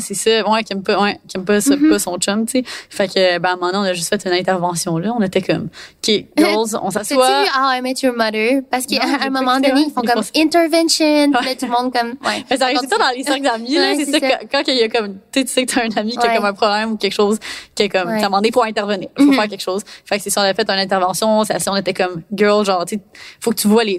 c'est ça. Ouais, qui aime pas, ouais, qui aime pas, ça, Mhm. pas son chum, tu sais. Fait que, ben, à un moment donné, on a juste fait une intervention, là. On était comme, OK, girls, on s'assoit. vu How I Met Your Mother? Parce qu'à un moment donné, ils font comme intervention. Puis là, tout le monde comme, ouais. Mais ça arrive temps dans les cercles d'amis, là. C'est ça, ça. quand, il y a comme, tu sais, tu que t'as un ami qui a comme un problème ou quelque chose, qui est comme, t'as demandé, faut intervenir. Faut Mhm. faire quelque chose. Fait que c'est si on avait fait une intervention, c'est si on était comme, girl, genre, tu sais, faut que tu vois les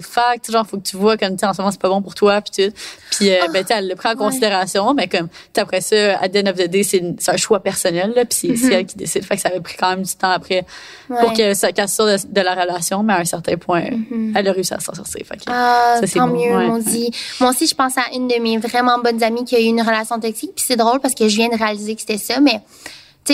facts, genre, faut que tu vois comme, tu sais, en ce moment, c'est pas bon pour toi, puis tout. Puis, euh, ben, tu sais, elle le prend en Ah, considération, mais comme, tu après ça, à the end of the day, c'est un choix personnel, là, puis c'est Mhm. elle qui décide. Fait que ça avait pris quand même du temps après Ouais. pour que ça casse ça de, de la relation, mais à un certain point, Mhm. elle a réussi à s'en sortir. Fait que, Ah, Ça, c'est tant bon, mieux, ouais. moi aussi. Moi aussi, je pense à une de mes vraiment bonnes amies qui a eu une relation toxique. Puis c'est drôle parce que je viens de réaliser que c'était ça, mais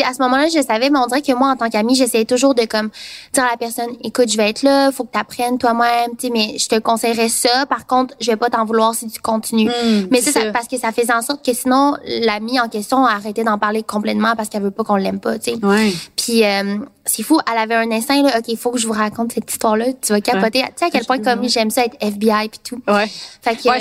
à ce moment-là, je savais, mais on dirait que moi, en tant qu'amie, j'essayais toujours de comme dire à la personne, écoute, je vais être là, faut que tu apprennes toi-même, mais je te conseillerais ça. Par contre, je vais pas t'en vouloir si tu continues. Mm, mais c'est ça, parce que ça faisait en sorte que sinon, l'amie en question a arrêté d'en parler complètement parce qu'elle veut pas qu'on l'aime pas, tu sais. ouais. Puis euh, c'est fou, elle avait un instinct là, OK, il faut que je vous raconte cette histoire-là, tu vas capoter. Tu sais à quel point comme j'aime ça être FBI puis tout. Ouais. Fait que Ouais,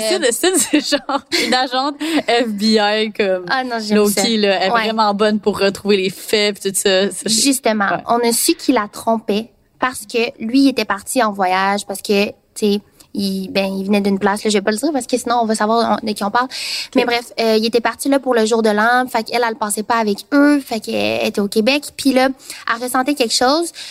Sid, Sid, c'est genre une agente FBI comme Ah non, j'aime ça. Loki, là, elle est Ouais. vraiment bonne pour retrouver les faits pis tout ça. Justement, Ouais. on a su qu'il la trompait parce que lui il était parti en voyage parce que tu sais il, ben, il venait d'une place, là, je vais pas le dire parce que sinon on va savoir on- de qui on parle. Mais bref, euh, il était parti là pour le jour de l'an, fait qu'elle, elle passait pas avec eux, fait qu'elle était au Québec. Puis là, elle ressentait quelque chose.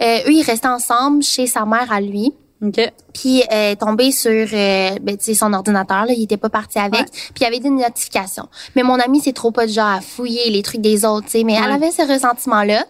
Euh, eux, ils restaient ensemble chez sa mère à lui. OK. Puis elle est tombée sur euh, ben, tu sais, son ordinateur, là, il était pas parti avec. Puis il y avait des notifications. Mais mon amie, c'est trop pas de genre à fouiller les trucs des autres, tu sais. Mais elle avait ce ressentiment-là.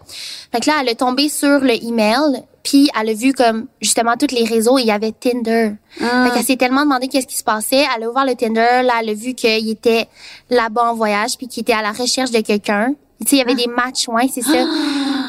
Fait que là, elle est tombée sur le email. Puis elle a vu comme justement tous les réseaux, il y avait Tinder. Ah. Fait qu'elle s'est tellement demandé qu'est-ce qui se passait. Elle a ouvert le Tinder, là, elle a vu qu'il était là-bas en voyage, puis qu'il était à la recherche de quelqu'un. Tu sais, il y avait des matchs, ouais, c'est ça.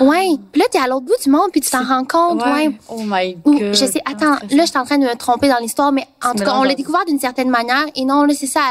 Ouais. Puis là, t'es à l'autre bout du monde, puis tu t'en rends compte, ouais. Oh my Ou, god. je sais, attends, Ah, là, je suis en train de me tromper dans l'histoire, mais en tout cas, on l'a découvert d'une certaine manière. Et non, là, c'est ça.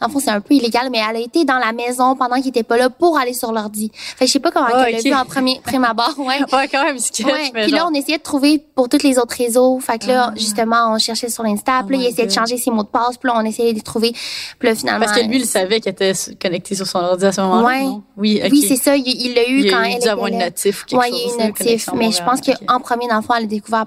Dans le fond, c'est un peu illégal, mais elle a été dans la maison pendant qu'il était pas là pour aller sur l'ordi. Fait que je sais pas comment Ah, elle l'a ok. vu en premier, prime abord, ouais. Ouais, quand même sketch, Ouais. mais Puis là, on essayait de trouver pour tous les autres réseaux. Fait que là, justement, on cherchait sur l'Insta. Puis là, Oh il essayait de changer ses mots de passe. Puis là, on essayait de les trouver. Puis là, finalement. Parce que lui, il savait qu'il était connecté sur son ordi à ce moment-là. Ouais. non? Oui. Oui, c'est ça. Il l'a eu Il a quand eu elle dû était avoir une notif ou quelque Ouais, chose. il y a eu là, une notif, connexion mais je pense Montréal. qu'en premier, dans le fond, elle l'a découvert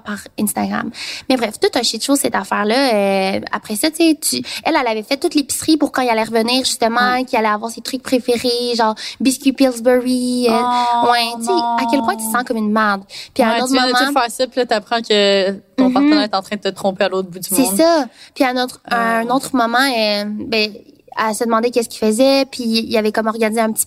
par Instagram. Mais bref, tout un shit show, cette affaire-là. Euh, après ça, tu sais, tu- elle, elle avait fait toute l'épicerie pour quand il allait revenir, justement, qu'il allait avoir ses trucs préférés, genre biscuit Pillsbury. euh, Oh, ouais, tu sais, à quel point tu te sens comme une merde. Puis à Ouais, un autre tu moment... tout faire ça, puis là, t'apprends que ton Mhm. partenaire est en train de te tromper à l'autre bout du C'est monde. ça. Puis à un autre, à un autre moment, euh, ben, elle se demandait qu'est-ce qu'il faisait, puis il avait comme organisé un petit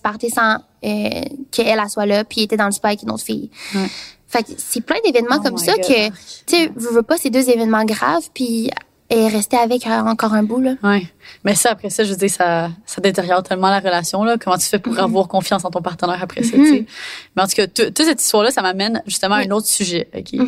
party sans euh, qu'elle elle soit là, puis il était dans le spa avec une autre fille. Ouais. Fait que c'est plein d'événements Oh comme ça God. que, tu sais, veux, veux pas, c'est deux événements graves, puis elle est restée avec euh, encore un bout, là. Ouais. Mais ça, après ça, je veux dire, ça, ça détériore tellement la relation, là. Comment tu fais pour Mhm. avoir confiance en ton partenaire après ça, tu sais? Mais en tout cas, tout- toute cette histoire-là, ça m'amène justement à un autre sujet, OK?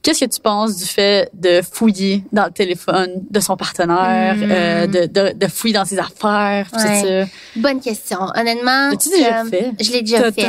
Qu'est-ce que tu penses du fait de fouiller dans le téléphone de son partenaire, Mhm. euh, de, de, de fouiller dans ses affaires, tout Ouais. ça? Bonne question. Honnêtement. L'as-tu déjà fait? Je l'ai déjà fait.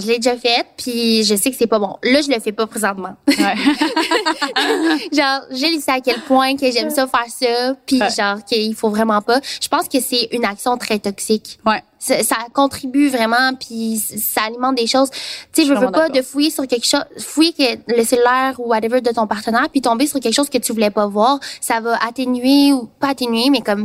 Je l'ai déjà fait, puis je sais que c'est pas bon. Là, je le fais pas présentement. Ouais. genre, le sais à quel point que j'aime ça faire ça, puis Ouais. genre qu'il faut vraiment pas. Je pense que c'est une action très toxique. ouais. Ça, contribue vraiment, puis ça alimente des choses. Tu sais, je veux pas de fouiller sur quelque chose, fouiller que le cellulaire ou whatever de ton partenaire, puis tomber sur quelque chose que tu voulais pas voir. Ça va atténuer ou pas atténuer, mais comme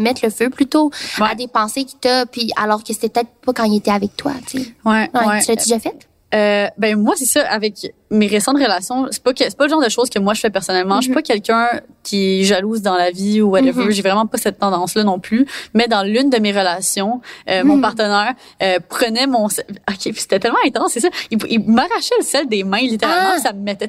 mettre le feu plutôt Ouais. à des pensées qu'il t'a, puis alors que c'était peut-être pas quand il était avec toi. Tu sais. Ouais, Ouais, ouais. Tu l'as déjà fait? Euh, ben moi c'est ça avec mes récentes relations, c'est pas c'est pas le genre de choses que moi je fais personnellement. Je suis Mhm. pas quelqu'un qui est jalouse dans la vie ou whatever. Mhm. J'ai vraiment pas cette tendance là non plus. Mais dans l'une de mes relations, euh, mon Mhm. partenaire euh, prenait mon OK, c'était tellement intense, c'est ça. Il, il m'arrachait le sel des mains littéralement, Ah! ça me mettait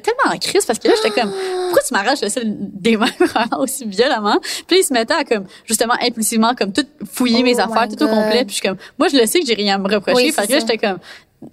tellement en crise parce que là j'étais comme pourquoi tu m'arraches le sel des mains vraiment aussi violemment? Puis il se mettait à comme justement impulsivement comme tout fouiller Oh mes affaires my tout au complet puis je suis comme moi je le sais que j'ai rien à me reprocher Oui, c'est que j'étais comme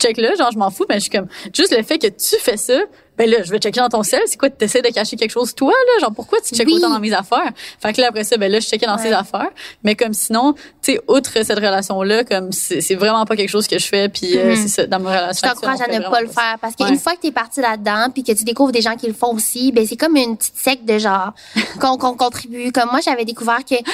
check là genre je m'en fous mais je suis comme juste le fait que tu fais ça ben là je vais checker dans ton sel c'est quoi tu essaies de cacher quelque chose toi là? Genre pourquoi tu checkes Oui. autant dans mes affaires? Fait que là après ça ben là je checkais dans Ouais. ses affaires mais comme sinon tu sais outre cette relation là comme c'est vraiment pas quelque chose que je fais puis euh, Mhm. c'est ça dans ma Je relation t'encourage à ne pas le faire parce qu'une Ouais. fois que t'es parti là-dedans puis que tu découvres des gens qui le font aussi, ben c'est comme une petite secte de genre qu'on qu'on contribue. Comme moi, j'avais découvert que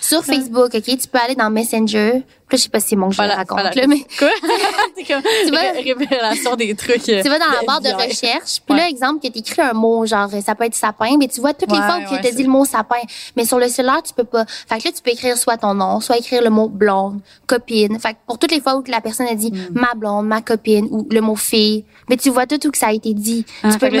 sur Facebook, ok, tu peux aller dans Messenger. Là, je sais pas si c'est mon que je Voilà, raconte voilà. là, mais quoi? Tu vas- ré- révélation des trucs euh, tu vas dans la barre de recherche, puis Ouais. là, exemple, que tu écris un mot, genre, ça peut être sapin, mais tu vois toutes les Ouais, fois où tu as dit le mot sapin. Mais sur le cellulaire, tu peux pas. Fait que là, tu peux écrire soit ton nom, soit écrire le mot blonde, copine. Fait que pour toutes les fois où que la personne a dit Hmm. ma blonde, ma copine, ou le mot fille, mais tu vois tout où que ça a été dit. Ah, tu peux que là,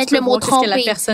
mettre tu le peux mot que trompé.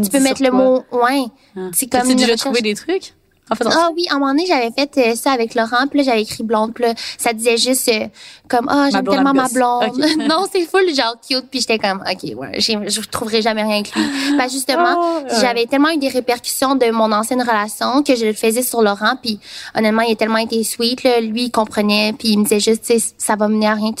Tu peux mettre le mot, ouais. Ah. C'est comme une déjà trouvé des trucs? En faisant Ah oui, à un moment donné, j'avais fait euh, ça avec Laurent, puis là, j'avais écrit blonde, puis là, ça disait juste euh, comme ah, j'aime blonde tellement ma blonde. Non, c'est full genre cute, puis j'étais comme OK, ouais, je trouverai jamais rien avec lui. Que justement, Oh, ouais. j'avais tellement eu des répercussions de mon ancienne relation que je le faisais sur Laurent, puis honnêtement, il a tellement été sweet là, lui il comprenait, puis il me disait juste tu sais ça va mener à rien que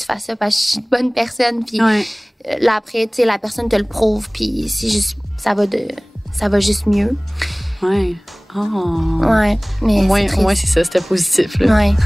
tu fasses ça parce que je suis une bonne personne, puis Ouais. euh, là après, tu sais la personne te le prouve, puis c'est juste ça va de ça va juste mieux. Ouais. Oh. Ouais, mais Au moins, c'est au moins c'est ça, c'était positif. Là. Ouais.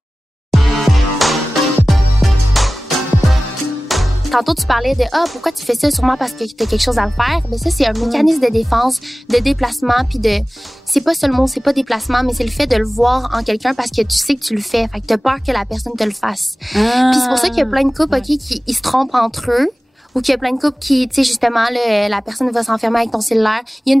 Tantôt, tu parlais de Ah, pourquoi tu fais ça? Sûrement parce que tu as quelque chose à faire. Mais ça, c'est un mécanisme de défense, de déplacement, puis de. C'est pas seulement, c'est pas déplacement, mais c'est le fait de le voir en quelqu'un parce que tu sais que tu le fais. Fait que t'as peur que la personne te le fasse. Ah. Puis c'est pour ça qu'il y a plein de couples, OK, qui ils se trompent entre eux. Ou qu'il y a plein de couples qui, tu sais, justement, là, la personne va s'enfermer avec ton cellulaire. Il y a une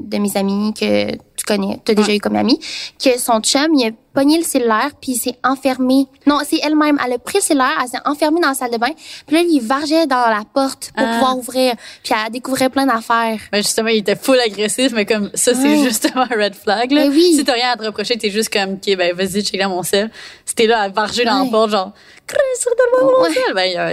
de, de mes amies que tu connais, tu as déjà eu comme amie, que son chum, il a pogné le cellulaire, puis il s'est enfermé. Non, c'est elle-même. Elle a pris le cellulaire, elle s'est enfermée dans la salle de bain. Puis là, il vargeait dans la porte pour Ah. pouvoir ouvrir. Puis elle découvrait plein d'affaires. Mais justement, il était full agressif, mais comme ça, c'est Ouais. justement un red flag. Là. Mais oui. Si t'as rien à te reprocher, t'es juste comme, OK, ben vas-y, check là mon sel. Si t'es là à varger dans la porte, genre, Ouais. Ben, il y a, a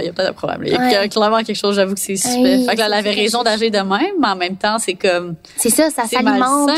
peut-être un problème. Il y a Ouais. clairement quelque chose, j'avoue que c'est suspect. Oui, fait que là, elle avait raison d'agir de même, mais en même temps, c'est comme, C'est ça, ça s'alimente.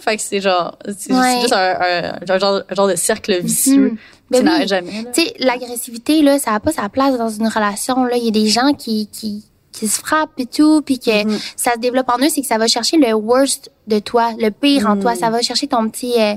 Fait que c'est genre, c'est juste un, un- un genre, un genre de cercle vicieux. Mhm. Ben Tu oui. jamais. Tu sais, l'agressivité, là, ça n'a pas sa place dans une relation. Là, il y a des gens qui, qui, qui se frappent et tout, puis que Mhm. ça se développe en eux, c'est que ça va chercher le worst de toi, le pire en toi. Ça va chercher ton petit, euh,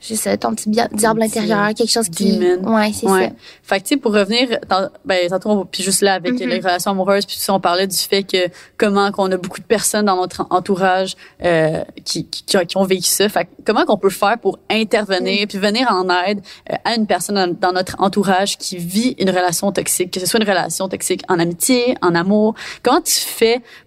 je sais, ton petit diable intérieur, quelque chose qui, demon. ouais, c'est Ouais. ça. Fait que, tu sais, pour revenir, dans, ben, tantôt, puis juste là, avec Mhm. les relations amoureuses, puis ça, on parlait du fait que comment qu'on a beaucoup de personnes dans notre entourage euh, qui, qui, qui ont- vécu ça. Fait que comment qu'on peut faire pour intervenir, Mhm. puis venir en aide euh, à une personne dans, dans notre entourage qui vit une relation toxique, que ce soit une relation toxique en amitié, en amour. Comment tu fais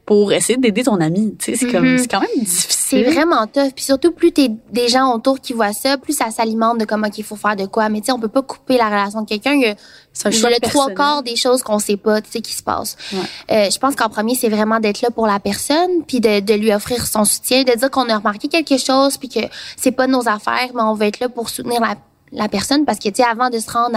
pour essayer d'aider ton ami? Tu sais, c'est comme, Mhm. c'est quand même C'est difficile. vraiment tough. Puis surtout, plus t'es des gens autour qui voient ça, plus ça s'alimente de comment qu'il faut faire de quoi. Mais tu sais, on peut pas couper la relation de quelqu'un. C'est un il y a choix le trois quarts des choses qu'on sait pas, tu sais, qui se passent. Ouais. Euh, je pense qu'en premier, c'est vraiment d'être là pour la personne, puis de, de lui offrir son soutien, de dire qu'on a remarqué quelque chose, puis que c'est pas nos affaires, mais on va être là pour soutenir la la personne parce que tu sais avant de se rendre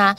à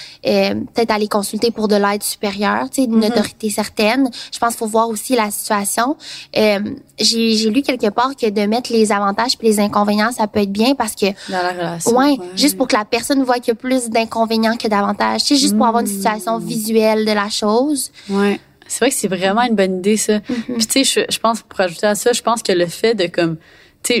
euh, peut-être aller consulter pour de l'aide supérieure tu sais d'une Mhm. autorité certaine je pense qu'il faut voir aussi la situation euh, j'ai j'ai lu quelque part que de mettre les avantages puis les inconvénients ça peut être bien parce que Dans la relation. Ouais, juste pour que la personne voit qu'il y a plus d'inconvénients que d'avantages. C'est juste pour avoir une Mm. situation visuelle de la chose. Ouais. C'est vrai que c'est vraiment une bonne idée, ça. Mm-hmm. Puis tu sais, je, je pense, pour ajouter à ça, je pense que le fait de comme, sais,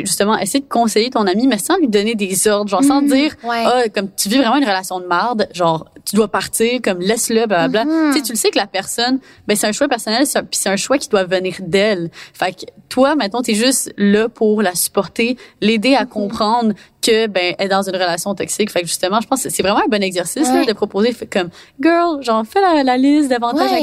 justement, essayer de conseiller ton ami, mais sans lui donner des ordres, genre sans Mhm, dire, ouais. ah, comme tu vis vraiment une relation de marde, genre tu dois partir, comme laisse-le, blablabla. Mhm. Tu sais, tu le sais que la personne, ben c'est un choix personnel, c'est un- puis c'est un choix qui doit venir d'elle. Fait que toi, maintenant, t'es juste là pour la supporter, l'aider à comprendre que ben est dans une relation toxique. Fait que justement, je pense que c'est vraiment un bon exercice là, Ouais. de proposer, fait comme girl, genre fais la, la liste d'avantages Ouais,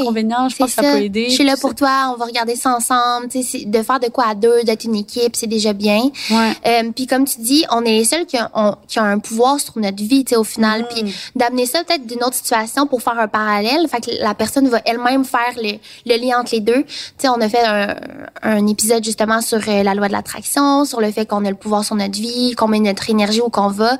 inconvénients. Je pense que ça, peut aider. Je suis là pour toi, on va regarder ça ensemble. Tu sais, de faire de quoi à deux, d'être une équipe, c'est déjà bien. Ouais. Euh, puis comme tu dis, on est les seuls qui ont, qui ont un pouvoir sur notre vie, tu sais, au final. Mm. Puis d'amener ça peut-être d'une autre situation pour faire un parallèle. Fait que la personne va elle-même faire le, le lien entre les deux. Tu sais, on a fait un, un épisode justement sur euh, la loi de l'attraction, sur le fait qu'on a le pouvoir sur notre vie, qu'on met notre énergie où qu'on va.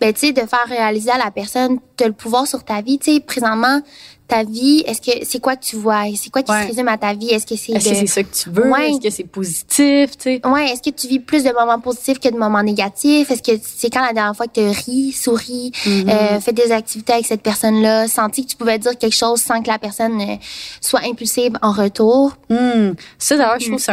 Ben, tu sais, de faire réaliser à la personne, tu as le pouvoir sur ta vie. Tu sais, présentement, ta vie, est-ce que c'est quoi que tu vois? C'est quoi qui Ouais. se résume à ta vie? Est-ce que c'est Est-ce que c'est ça que tu veux? Ouais. Est-ce que c'est positif, tu sais? Ouais, est-ce que tu vis plus de moments positifs que de moments négatifs? Est-ce que c'est quand la dernière fois que tu ris, souris, Mm-hmm. euh, fait des activités avec cette personne-là, senti que tu pouvais dire quelque chose sans que la personne euh, soit impulsive en retour? Hmm. Ça, d'ailleurs, je trouve que c'est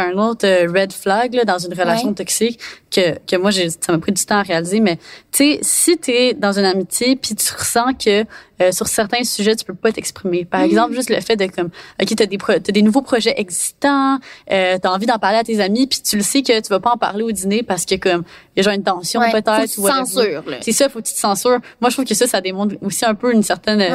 un autre euh, red flag là, dans une relation Ouais. toxique que, que moi, j'ai, ça m'a pris du temps à réaliser. Mais tu sais, si tu es dans une amitié puis tu ressens que euh, sur certains sujets, tu peux pas t'exprimer. Par exemple, juste le fait de comme, OK, tu as des, pro- t'as des nouveaux projets existants, euh, tu as envie d'en parler à tes amis puis tu le sais que tu vas pas en parler au dîner parce que comme, il y a genre une tension Ouais, peut-être. faut que tu ou. C'est ça, faut que tu te censures. Moi, je trouve que ça, ça démontre aussi un peu une certaine euh,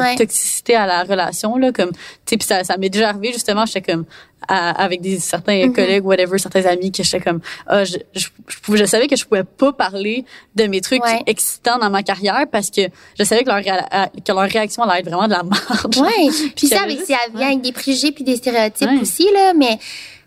Ouais. toxicité à la relation, là, comme, tu sais, puis ça, ça m'est déjà arrivé, justement, j'étais comme, à- avec des certains Mm-hmm. collègues, whatever, certains amis, que j'étais comme, ah, je, je, je, savais que je pouvais pas parler de mes trucs Ouais. excitants dans ma carrière parce que je savais que leur, réa- que leur réaction allait être vraiment de la merde. Ouais. Puis ça, avec, ça vient avec des préjugés puis des stéréotypes aussi, là, mais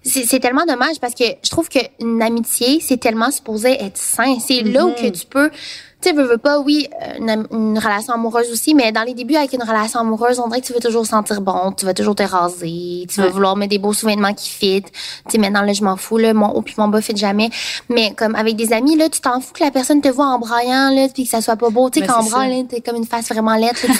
c'est tellement dommage parce que je trouve qu'une amitié, c'est tellement supposé être sain. C'est là où Mhm. que tu peux, tu sais, veux, veux pas, oui, euh, une, une relation amoureuse aussi, mais dans les débuts avec une relation amoureuse, on dirait que tu veux toujours sentir bon, tu vas toujours te raser, tu Ouais. vouloir mettre des beaux sous-vêtements qui fit. Tu sais, maintenant, là, je m'en fous, là, mon haut puis mon bas fit jamais. Mais comme avec des amis, là, tu t'en fous que la personne te voit en braillant, là, puis que ça soit pas beau. Tu sais, Mais quand on braille, t'es comme une face vraiment lettre, là, tu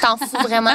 t'en fous vraiment.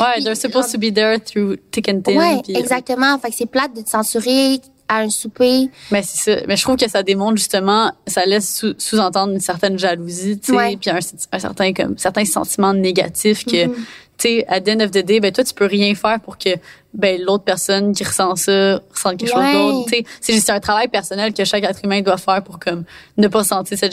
Ouais, they're supposed to be there through thick and thin. Ouais, puis- exactement. Fait que c'est plate de te censurer à un souper. Mais c'est ça. Mais je trouve que ça démontre justement, ça laisse sous- sous-entendre une certaine jalousie, tu sais, Ouais. puis un, un certain comme certains sentiments négatifs que, Mhm. tu sais, à the end of the day, ben toi tu peux rien faire pour que ben l'autre personne qui ressent ça ressente quelque Ouais. chose d'autre. Tu sais, c'est juste un travail personnel que chaque être humain doit faire pour comme ne pas sentir cette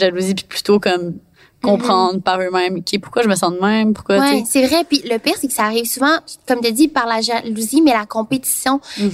jalousie, puis plutôt comme comprendre par eux-mêmes, ok, pourquoi je me sens de même, pourquoi, tu. Ouais, c'est vrai. Puis le pire, c'est que ça arrive souvent, comme tu dis, par la jalousie, mais la compétition. Mhm.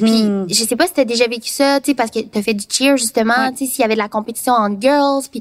Puis je sais pas si t'as déjà vécu ça, tu sais, parce que t'as fait du cheer justement, Ouais. tu sais, s'il y avait de la compétition entre girls. Puis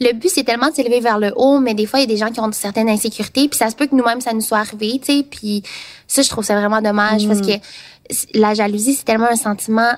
le but, c'est tellement de s'élever vers le haut, mais des fois, il y a des gens qui ont certaines insécurités. Puis ça se peut que nous-mêmes, ça nous soit arrivé, tu sais. Puis ça, je trouve ça vraiment dommage parce Mhm. que la jalousie, c'est tellement un sentiment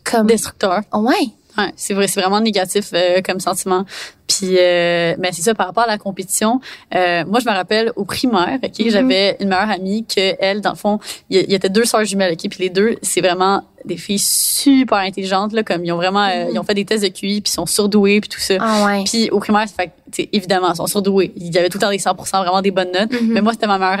comme... Destructeur. Ouais. Ouais, c'est vrai, c'est vraiment négatif euh, comme sentiment. Puis, euh, mais c'est ça par rapport à la compétition. Euh, moi, je me rappelle au primaire, ok, Mhm. j'avais une meilleure amie que elle, dans le fond, il y, y était deux sœurs jumelles, ok, puis les deux, c'est vraiment des filles super intelligentes là, comme ils ont vraiment, euh, ils ont fait des tests de QI, puis ils sont surdouées, puis tout ça. Ah ouais. Puis au primaire, fait tu évidemment, ils sont surdoués. Il y avait tout le temps des 100%, vraiment des bonnes notes. Mhm. Mais moi, c'était ma meilleure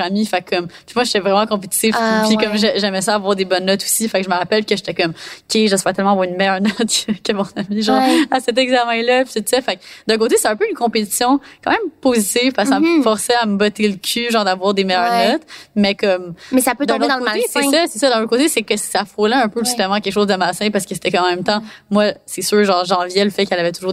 amie. Fait comme, puis moi, j'étais vraiment compétitive. Ah, puis ouais. comme j'ai- j'aimais ça avoir des bonnes notes aussi. Fait que je me rappelle que j'étais comme, OK, j'espère tellement avoir une meilleure note que, que mon amie, genre, Ouais. à cet examen-là. Puis tout ça. Fait que d'un côté, c'est un peu une compétition quand même positive parce que ça me Mhm. forçait à me botter le cul, genre d'avoir des meilleures Ouais. notes. Mais comme, Mais ça peut tomber dans le côté, c'est malsain. ça, c'est ça. D'un autre côté, c'est que ça frôlait un peu Ouais. justement quelque chose de malsain parce que c'était quand même temps. Moi, c'est sûr, genre, j'enviais le fait qu'elle avait toujours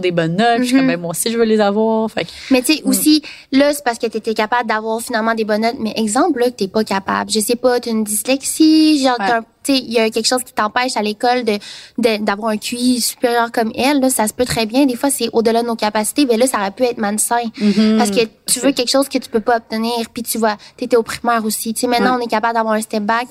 des bonnes notes. Je suis comme, Mhm. ben, moi aussi, je veux les avoir. Fait Mais tu sais, Mm. aussi, là, c'est parce que tu étais capable d'avoir finalement des bonnes notes. Mais exemple, là, que t'es pas capable. Je sais pas, t'as une dyslexie, genre, Ouais. t'as un- tu sais, il y a quelque chose qui t'empêche à l'école de, de- d'avoir un QI supérieur comme elle, là, ça se peut très bien. Des fois, c'est au-delà de nos capacités. Mais là, ça aurait pu être malsain. Mhm. Parce que tu veux quelque chose que tu peux pas obtenir. Puis tu vois, t'étais au primaire aussi. Tu maintenant, Ouais. on est capable d'avoir un step back.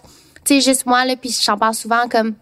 Tu sais, juste moi, là, puis j'en parle souvent comme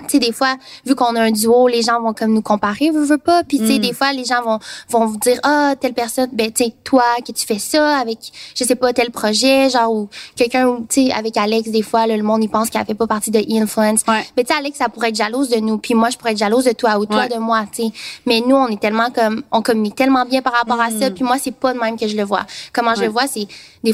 tu sais, des fois, vu qu'on a un duo, les gens vont comme nous comparer, veux, veux pas. Puis, tu sais, Mm. des fois, les gens vont, vont vous dire, ah, telle personne, ben, tu sais, toi, que tu fais ça avec, je sais pas, tel projet, genre, ou quelqu'un, tu sais, avec Alex, des fois, là, le monde, il pense qu'elle fait pas partie de E-Influence. Ouais. Mais, tu sais, Alex, ça pourrait être jalouse de nous. Puis, moi, je pourrais être jalouse de toi ou toi Ouais. de moi, tu sais. Mais nous, on est tellement comme, on communique tellement bien par rapport à Mm. ça. Puis, moi, c'est pas de même que je le vois. Comment je le vois, c'est, des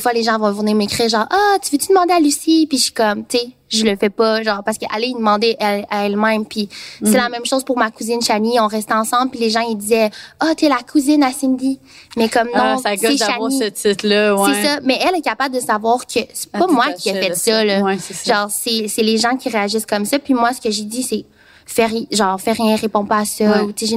fois, les gens vont venir m'écrire, genre, ah, tu veux-tu demander à Lucie? Puis, je suis comme, tu sais, je le fais pas, genre, parce qu'elle est demander elle- à elle-même. Puis Mhm. c'est la même chose pour ma cousine Chani. On restait ensemble, puis les gens, ils disaient, ah, t'es la cousine à Cindy. Mais comme non, ah, c'est Chani. ce titre-là, ouais. C'est ça. Mais elle est capable de savoir que c'est pas moi qui ai fait ça, ça. là. Ouais, c'est ça. Genre, c'est, c'est les gens qui réagissent comme ça. Puis moi, ce que j'ai dit, c'est, fais genre, fais rien, réponds pas à ça. Ouais. Ou, tu sais, j'ai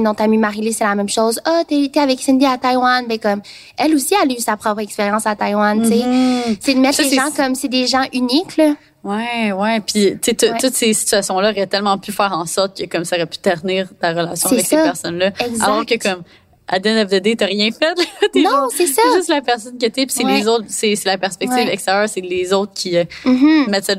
notre amie Marie-Lise, c'est la même chose. Ah, t'es, t'es avec Cindy à Taïwan. Ben, comme, elle aussi, elle a eu sa propre expérience à Taïwan, tu sais. Mhm. C'est de mettre Ça, les gens comme c'est des gens uniques, là. Ouais, ouais. Puis, tu sais, Ouais. toutes ces situations-là auraient tellement pu faire en sorte que comme ça aurait pu ternir ta relation avec ça. ces personnes-là. Alors que comme à the end of the day, t'as rien fait. Là. Non, c'est ça. C'est juste la personne que t'es, puis c'est Ouais. les autres, c'est c'est la perspective Ouais. extérieure, c'est les autres qui euh, Mhm. mettre ce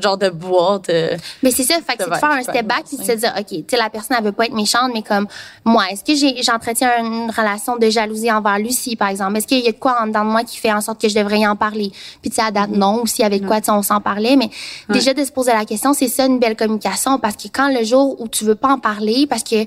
genre de boîte. euh, Mais c'est ça, fait que c'est de faire un step back puis de se dire, OK, tu sais, la personne, elle veut pas être méchante, mais comme, moi, est-ce que j'entretiens une relation de jalousie envers Lucie, par exemple? Est-ce qu'il y a de quoi en dedans de moi qui fait en sorte que je devrais y en parler? Puis, tu sais, à date, non, aussi, avec quoi, on s'en parlait, mais déjà de se poser la question, c'est ça, une belle communication, parce que quand le jour où tu veux pas en parler, parce que,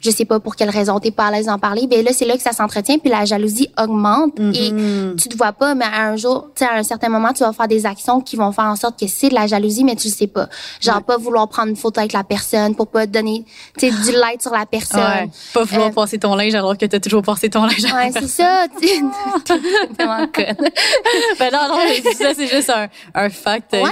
je sais pas pour quelle raison t'es pas à l'aise d'en parler, ben là, c'est là que ça s'entretient, puis la jalousie augmente, et tu te vois pas, mais à un jour, tu sais, à un certain moment, tu vas faire des actions qui vont faire en sorte que c'est de la jalousie, mais tu le sais pas. Genre, pas vouloir prendre une photo avec la personne pour pas donner, tu sais, du light sur la personne. ouais, pas vouloir Euh, passer ton linge alors que t'as toujours passé ton linge. Ouais, c'est ça, tu vraiment conne. ben non, non, ça, c'est juste un, un fact euh, Ouais.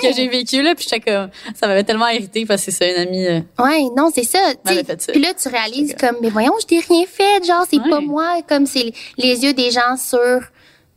que j'ai vécu, là, puis j'étais comme, ça m'avait tellement irrité parce que c'est ça, une amie, euh, Ouais, non, c'est ça. tu. Puis là, tu réalises comme, mais voyons, je t'ai rien fait, genre, c'est Ouais. pas moi, comme c'est les yeux des gens sur,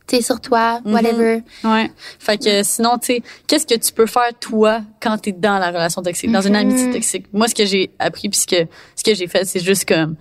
tu sais, sur toi, Mm-hmm. whatever. Ouais. Fait que sinon, tu sais, qu'est-ce que tu peux faire toi quand t'es dans la relation toxique, dans une Mhm. amitié toxique? Moi, ce que j'ai appris puis ce que, ce que j'ai fait, c'est juste comme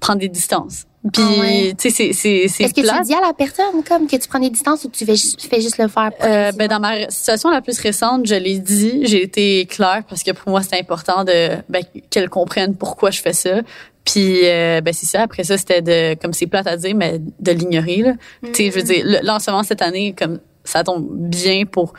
prendre des distances. Puis, Ah ouais. tu sais, c'est, c'est, c'est Est-ce que tu dis à la personne, comme, que tu prends des distances ou tu fais, juste- fais juste le faire? Euh, ben dans ma situation la plus récente, je l'ai dit, j'ai été claire parce que pour moi c'était important de ben, qu'elle comprenne pourquoi je fais ça. Puis euh, ben c'est ça. Après ça c'était de comme c'est plate à dire mais de l'ignorer là. Tu sais je veux dire le lancement cette année comme ça tombe bien pour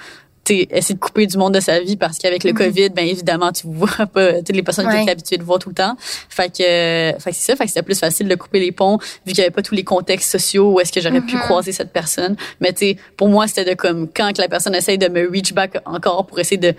essayer de couper du monde de sa vie parce qu'avec le Covid, ben évidemment, tu vois pas toutes les personnes que Ouais. tu es habitué de voir tout le temps. Fait que, euh, fait que c'est ça, fait que c'était plus facile de couper les ponts vu qu'il y avait pas tous les contextes sociaux où est-ce que j'aurais pu croiser cette personne. Mais tu pour moi, c'était de comme quand que la personne essaye de me reach back encore pour essayer de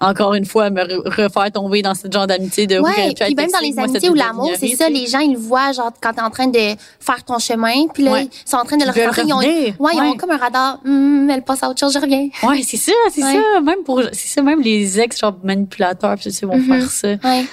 encore une fois me re- refaire tomber dans ce genre d'amitié de Ouais, puis même dans les amitiés ou l'amour, c'est ça, les gens, ils le voient, genre, quand t'es en train de faire ton chemin, puis là, Ouais. ils sont en train de le Ils refaire. Ils ont, revenir. ouais, ils ont Ouais. comme un radar. Hum, elle passe à autre chose, je reviens. Ouais, c'est ça, c'est Ouais. ça. Même pour, c'est ça, même les ex, genre manipulateurs, puis tu sais, vont Mhm. faire ça. Ouais.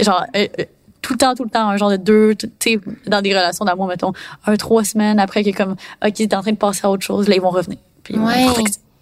genre euh, euh, tout le temps tout le temps un genre de deux tu sais dans des relations d'amour mettons un trois semaines après que comme ok t'es en train de passer à autre chose là ils vont revenir puis ils vont Ouais.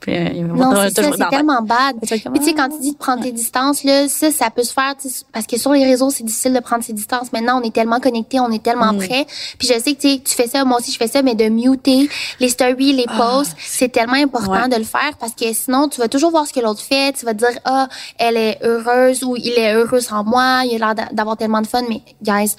Puis, euh, Non, c'est ça, c'est tellement bad. Puis tu sais, quand tu dis de prendre tes distances, là, ça, ça peut se faire, parce que sur les réseaux, c'est difficile de prendre ses distances. Maintenant, on est tellement connectés, on est tellement Mm. prêts. Puis je sais que tu fais ça, moi aussi je fais ça, mais de muter les stories, les posts, c'est tellement important Ah, Ouais. de le faire parce que sinon, tu vas toujours voir ce que l'autre fait, tu vas te dire, ah, elle est heureuse ou il est heureux sans moi, il a l'air d'a- d'avoir tellement de fun, mais guys,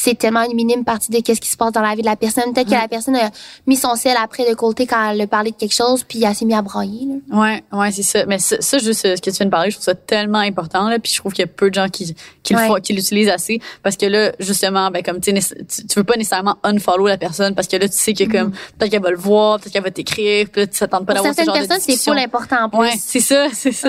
c'est tellement une minime partie de qu'est-ce qui se passe dans la vie de la personne. Peut-être que la personne a mis son sel après de côté quand elle a parlé de quelque chose, puis elle s'est mis à brailler, là. Ouais, ouais, c'est ça. Mais ça, ça, juste euh, ce que tu viens de parler, je trouve ça tellement important là. Puis je trouve qu'il y a peu de gens qui qui le Ouais. font, qui l'utilisent assez, parce que là, justement, ben comme tu tu veux pas nécessairement unfollow la personne, parce que là, tu sais que comme peut-être qu'elle va le voir, peut-être qu'elle va t'écrire, puis là, tu t'attends pas Mm-hmm. D'avoir ce genre de personnes, c'est discussion. full important en plus. Ouais, c'est ça, c'est ça.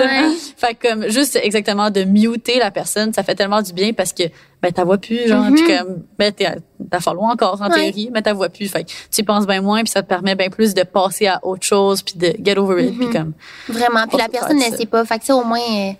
Ouais. Fait que comme juste exactement de muter la personne, ça fait tellement du bien parce que ben ta voix plus genre puis comme ben t'as follow encore en. Ouais. théorie, mais ta voix plus. Fait que tu penses bien moins puis ça te permet bien plus de passer à autre chose puis de get over it puis Mm-hmm. comme Vraiment. Puis la personne ne sait pas. Fait que ça, au moins, euh,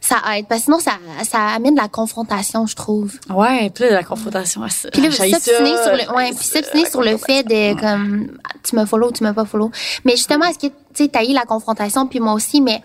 ça aide. Parce que sinon, ça, ça amène de la confrontation, je trouve. ouais, puis là, la confrontation. Puis là, s'obstiner sur le, ouais, puis s'obstiner sur le fait de, comme, tu me follow, tu me pas follow. Mais justement, est-ce que, tu sais, t'as eu la confrontation, puis moi aussi, mais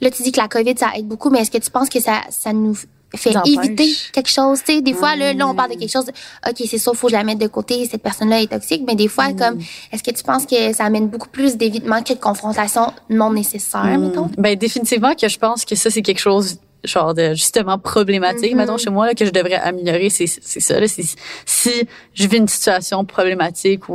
là, tu dis que la COVID, ça aide beaucoup, mais est-ce que tu penses que ça, ça nous fait éviter quelque chose, tu sais? Des fois, là, là, on parle de quelque chose, de, OK, c'est ça, faut que je la mette de côté, cette personne-là est toxique, mais des fois, comme, est-ce que tu penses que ça amène beaucoup plus d'évitement que de confrontation non nécessaire, mettons? Ben définitivement que je pense que ça c'est quelque chose genre de justement problématique. Mm-hmm. mettons chez moi là que je devrais améliorer c'est c'est ça là. Si je vis une situation problématique ou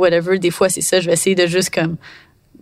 whatever des fois c'est ça je vais essayer de juste comme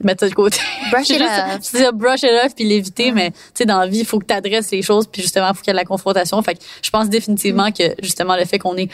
mettre ça de côté Brush it off. c'est ça, brush it off puis l'éviter mais tu sais dans la vie il faut que tu adresses les choses puis justement il faut qu'il y ait de la confrontation fait que je pense définitivement que justement le fait qu'on est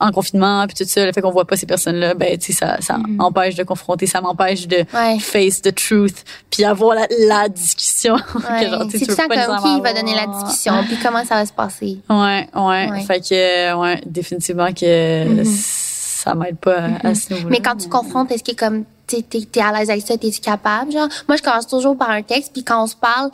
en confinement puis tout ça le fait qu'on voit pas ces personnes là ben tu sais ça ça empêche de confronter ça m'empêche de Mm-hmm. Ouais. face the truth puis avoir la, la discussion Ouais. c'est tu tout pas comme qui va donner la discussion, puis comment ça va se passer. Ouais, ouais, Ouais. Fait que, ouais, définitivement que ça m'aide pas à- ce niveau-là. Mm-hmm. Mais quand tu confrontes, est-ce que comme t'es t'es t'es à l'aise avec ça, t'es-tu capable genre? Moi, je commence toujours par un texte, puis quand on se parle,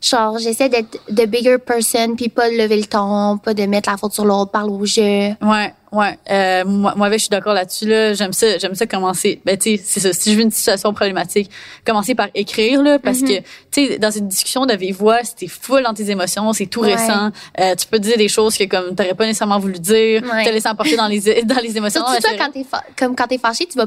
genre j'essaie d'être the bigger person puis pas de lever le ton, pas de mettre la faute sur l'autre, parler au jeu. Ouais, ouais. Euh, moi, moi, je suis d'accord là-dessus. Là, j'aime ça, j'aime ça commencer. Ben, tu sais, c'est ça. Si je vis une situation problématique, commencer par écrire là, parce Mm-hmm. que, tu sais, dans une discussion de vive voix, si t'es full dans tes émotions, c'est tout Ouais. récent. Euh, tu peux dire des choses que comme t'aurais pas nécessairement voulu dire, Ouais. te laisser emporter dans les dans les émotions. Surtout toi quand t'es comme quand t'es fâché, tu vas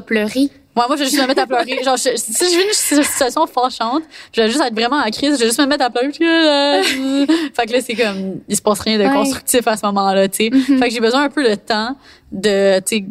pleurer. Ouais, moi, je vais juste me mettre à pleurer. Genre, je- si je vis une situation fâchante, je vais juste être vraiment en crise, je vais juste me mettre à pleurer. fait que là, c'est comme, il se passe rien de Ouais. constructif à ce moment-là, tu sais. Mhm. Fait que j'ai besoin un peu de temps de, tu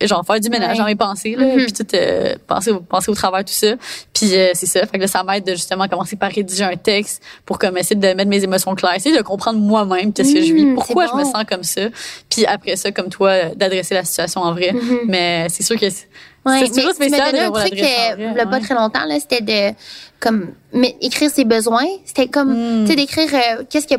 sais, genre, faire du ménage Ouais. dans mes pensées, là, Mhm. puis tout, euh, penser, au, penser au travers, tout ça. Puis euh, c'est ça. Fait que là, ça m'aide de justement commencer par rédiger un texte pour comme essayer de mettre mes émotions claires, essayer de comprendre moi-même qu'est-ce que je vis, Mhm, pourquoi je me sens comme ça. Puis après ça, comme toi, euh, d'adresser la situation en vrai. Mhm. Mais c'est sûr que c'est Ouais, c'est toujours tu spécial donné un truc euh, il y a pas très longtemps là, c'était de comme mais, écrire ses besoins, c'était comme Mm. tu sais d'écrire euh, qu'est-ce qui a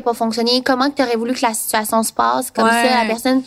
pas fonctionné, comment tu aurais voulu que la situation se passe, comme Ouais. ça la personne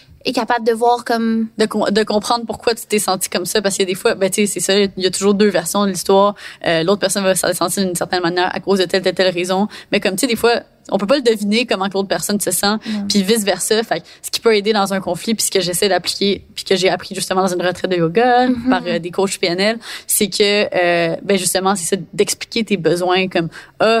est capable de voir comme de, com- de comprendre pourquoi tu t'es senti comme ça. Parce qu'il y a des fois ben tu sais c'est ça il y a toujours deux versions de l'histoire. Euh, l'autre personne va se sentir d'une certaine manière à cause de telle telle telle raison. Mais comme tu sais des fois on peut pas le deviner comment que l'autre personne se sent puis vice versa fait que ce qui peut aider dans un conflit puis ce que j'essaie d'appliquer puis que j'ai appris justement dans une retraite de yoga par euh, des coachs PNL c'est que euh, ben justement c'est ça d'expliquer tes besoins comme ah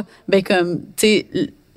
ben comme tu sais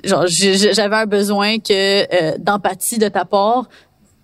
genre j'avais un besoin que euh, d'empathie de ta part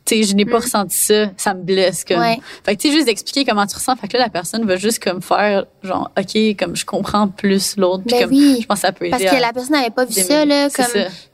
tu sais, je n'ai pas ressenti ça, ça me blesse comme. Mm. Ouais. Fait que tu sais juste d'expliquer comment tu ressens, fait que là la personne va juste comme faire genre OK, comme je comprends plus l'autre puis Ben comme oui. je pense que ça peut aider. parce que la personne n'avait pas vu ça là comme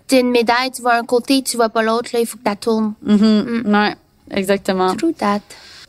t'as une médaille, tu vois un côté, tu vois pas l'autre là, il faut que tu tournes. Mhm. Ouais, exactement. True that.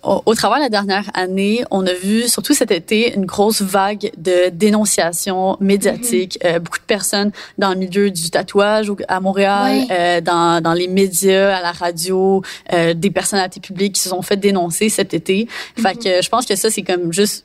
Au, au travers de la dernière année, on a vu, surtout cet été, une grosse vague de dénonciation médiatique. Mm-hmm. Euh, beaucoup de personnes dans le milieu du tatouage à Montréal, euh, dans, dans les médias, à la radio, euh, des personnalités publiques qui se sont fait dénoncer cet été. Fait Mm-hmm. que je pense que ça, c'est comme juste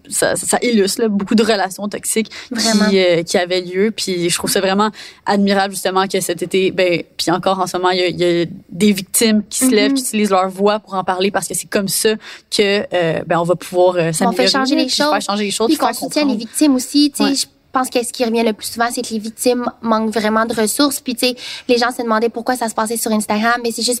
ça, ça illustre là, beaucoup de relations toxiques qui, euh, qui avaient lieu. Puis je trouve ça vraiment admirable justement que cet été, ben, puis encore en ce moment, il y a, il y a des victimes qui se lèvent, Mhm. qui utilisent leur voix pour en parler parce que c'est comme ça que euh, ben, on va pouvoir euh, On s'améliorer, fait changer les choses. faire changer les choses, Puis qu'on soutient les victimes aussi. Ouais. je pense que ce qui revient le plus souvent, c'est que les victimes manquent vraiment de ressources. Puis tu sais, les gens se demandaient pourquoi ça se passait sur Instagram, mais c'est juste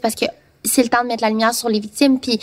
parce que c'est le temps de mettre la lumière sur les victimes. Puis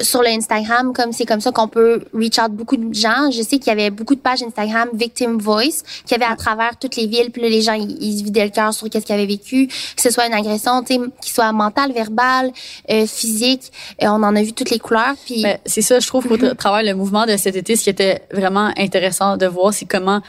sur le Instagram, comme c'est comme ça qu'on peut reach out beaucoup de gens. Je sais qu'il y avait beaucoup de pages Instagram Victim Voice qui avaient à travers toutes les villes. Puis là, les gens ils, ils se vidaient le cœur sur qu'est-ce qu'ils avaient vécu, que ce soit une agression, tu sais, qui soit mentale, verbale, euh, physique. Euh, on en a vu toutes les couleurs. Puis Ben, c'est ça, je trouve qu'au tra- travers le mouvement de cet été, ce qui était vraiment intéressant de voir, c'est comment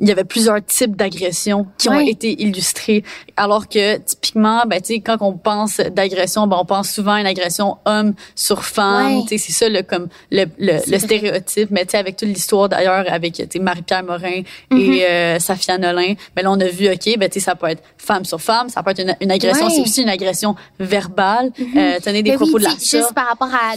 il y avait plusieurs types d'agressions qui ont été illustrés. Alors que, typiquement, ben, tu sais, quand on pense d'agression, ben, on pense souvent à une agression homme sur femme. Sais, c'est ça, le, comme, le, le, le stéréotype. Mais, tu sais, avec toute l'histoire d'ailleurs, avec, tu sais, Marie-Pierre Morin et euh, Safia Nolin, ben, là, on a vu, OK, ben, tu sais, ça peut être femme sur femme, ça peut être une, une agression. Mm-hmm. c'est aussi une agression verbale. euh, tenez des propos oui, de la Juste par rapport à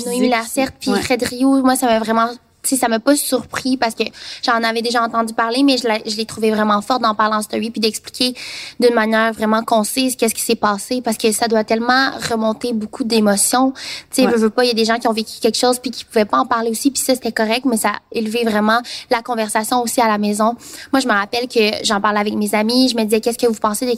Noémie. Lacerte puis. Fred Rio, moi, ça m'a vraiment sais, ça m'a pas surpris parce que j'en avais déjà entendu parler, mais je l'ai- je trouvé vraiment fort d'en parler en story puis d'expliquer d'une manière vraiment concise qu'est-ce qui s'est passé parce que ça doit tellement remonter beaucoup d'émotions. Tu sais, Ouais. veux, veux pas, il y a des gens qui ont vécu quelque chose puis qui pouvaient pas en parler aussi puis ça c'était correct, mais ça a élevé vraiment la conversation aussi à la maison. Moi, je me rappelle que j'en parlais avec mes amis, je me disais qu'est-ce que vous pensez de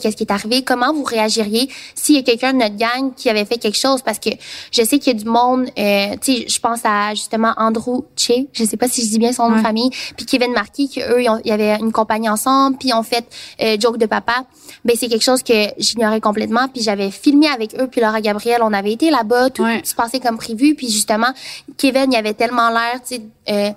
qu'est-ce qui est arrivé, comment vous réagiriez s'il y a quelqu'un de notre gang qui avait fait quelque chose? Parce que je sais qu'il y a du monde, euh, tu sais, je pense à justement Andrew Che, je sais pas si je dis bien son nom de Ouais. famille, puis Kevin Marquis, qu'eux, ils ont- il y avait une compagnie ensemble, puis ils ont fait euh, Joke de papa. Ben c'est quelque chose que j'ignorais complètement, puis j'avais filmé avec eux, puis Laura Gabriel, on avait été là-bas, tout Ouais. se passait comme prévu, puis justement, Kevin, il avait tellement l'air, tu sais, euh,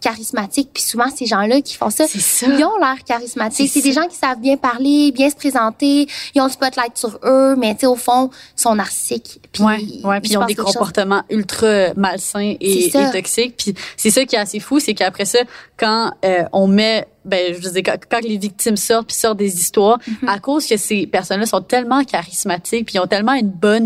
charismatique, puis souvent, ces gens-là qui font ça, ils ont l'air charismatiques. C'est des gens qui savent bien parler, bien se présenter, ils ont le spotlight sur eux, mais tu sais, au fond, ils sont narcissiques. Puis, ouais, puis ils ont des chose. comportements ultra malsains et, et toxiques. Puis c'est ça qui assez fou, c'est qu'après ça, quand euh, on met, ben je veux dire, quand, les victimes sortent puis sortent des histoires, Mm-hmm. à cause que ces personnes-là sont tellement charismatiques puis ont tellement une bonne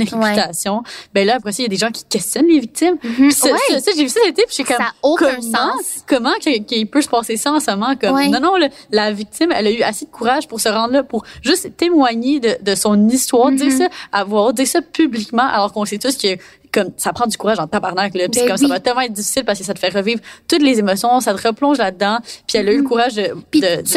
réputation, ben là après ça il y a des gens qui questionnent les victimes. Puis ça, Ouais. ça, ça, j'ai vu ça cet été puis j'ai comme Ça a aucun comment, sens. comment qu'il peut se passer ça en ce moment comme Ouais. non non le- la victime elle a eu assez de courage pour se rendre là pour juste témoigner de, de son histoire dire Mm-hmm. ça haute, dire ça publiquement alors qu'on sait tous que comme ça prend du courage en tabarnak là puis Ben comme ça oui. va tellement être difficile parce que ça te fait revivre toutes les émotions ça te replonge là-dedans puis elle a eu Mm-hmm. le courage de, de. Puis de, tu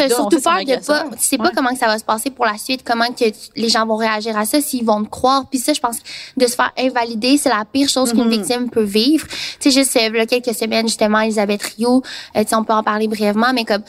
as de surtout peur de pas, tu sais pas Ouais. comment que ça va se passer pour la suite, comment que les gens vont réagir à ça, s'ils vont te croire. Puis ça, je pense, de se faire invalider, c'est la pire chose qu'une Mhm. victime peut vivre. Tu sais, juste euh, il y a quelques semaines, justement, Elisabeth Rio, euh, tu sais, on peut en parler brièvement, mais comme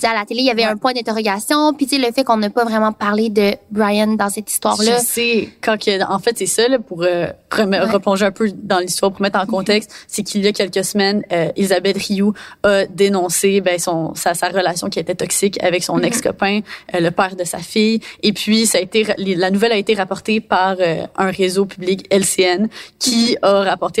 à la télé, il y avait un point d'interrogation. Puis tu sais, le fait qu'on n'a pas vraiment parlé de Brian dans cette histoire-là. Je sais, quand que, en fait, c'est ça, là, pour euh, Ouais. replonger un peu dans l'histoire, pour mettre en contexte, c'est qu'il y a quelques semaines, euh, Elisabeth Rioux a dénoncé ben, son, sa, sa relation qui était toxique avec son Mhm. ex-copain, euh, le père de sa fille. Et puis, ça a été, la nouvelle a été rapportée par euh, un réseau public, LCN, qui Mhm. a rapporté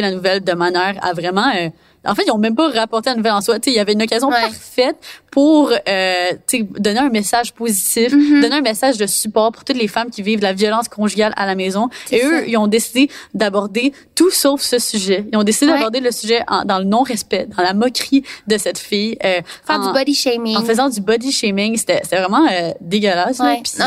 la nouvelle de manière à vraiment... euh, en fait, ils ont même pas rapporté la nouvelle en soi. Tu sais, il y avait une occasion Ouais. parfaite pour euh, donner un message positif, Mhm. donner un message de support pour toutes les femmes qui vivent la violence conjugale à la maison. Et eux, ils ont décidé d'aborder tout sauf ce sujet. Ils ont décidé Ouais. d'aborder le sujet en- dans le non-respect, dans la moquerie de cette fille. euh, Faire en, du body shaming. en faisant du body shaming. C'était vraiment euh, dégueulasse. là. Ouais. Puis, Non,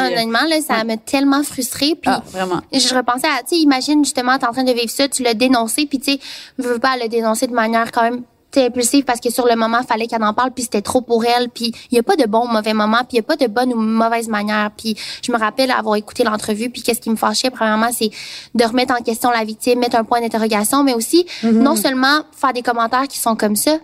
honnêtement, là, ça ouais. m'a tellement frustrée. Puis ah, vraiment. je repensais à, tu imagine justement, t'es en train de vivre ça, tu l'as dénoncé, puis tu veux pas le dénoncer de manière quand même tu sais, impulsive parce que sur le moment, fallait qu'elle en parle, puis c'était trop pour elle, puis il y a pas de bon ou mauvais moment, puis il y a pas de bonne ou mauvaise manière. Puis je me rappelle avoir écouté l'entrevue, puis qu'est-ce qui me fâchait premièrement, c'est de remettre en question la victime, mettre un point d'interrogation, mais aussi non seulement faire des commentaires qui sont comme ça,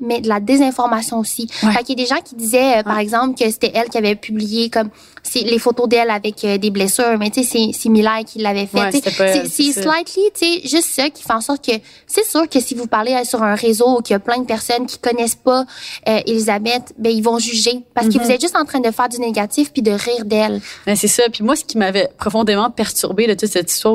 mais de la désinformation aussi. Ouais. Fait qu'il y a des gens qui disaient, euh, par exemple, que c'était elle qui avait publié comme les photos d'elle avec euh, des blessures, mais tu sais, c'est c'est Miller qui l'avait fait. Ouais, c'est c'est c'est ça. slightly, tu sais, juste ça qui fait en sorte que c'est sûr que si vous parlez euh, sur un réseau où il y a plein de personnes qui connaissent pas euh, Elisabeth, ben ils vont juger parce que Mhm. vous êtes juste en train de faire du négatif puis de rire d'elle. Ben, c'est ça. Puis moi, ce qui m'avait profondément perturbé de toute cette histoire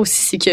aussi, c'est que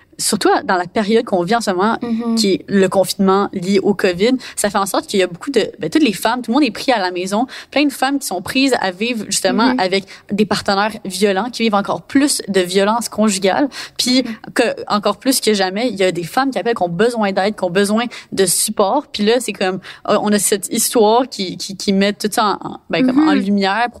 surtout dans la période qu'on vit en ce moment, Mhm. qui est le confinement lié au COVID, ça fait en sorte qu'il y a beaucoup de, ben, toutes les femmes, tout le monde est pris à la maison, plein de femmes qui sont prises à vivre justement Mhm. avec des partenaires violents, qui vivent encore plus de violence conjugale, puis que encore plus que jamais, il y a des femmes qui appellent qui ont besoin d'aide, qui ont besoin de support, puis là c'est comme euh, on a cette histoire qui qui, qui met tout ça en, en- ben, comme en lumière pour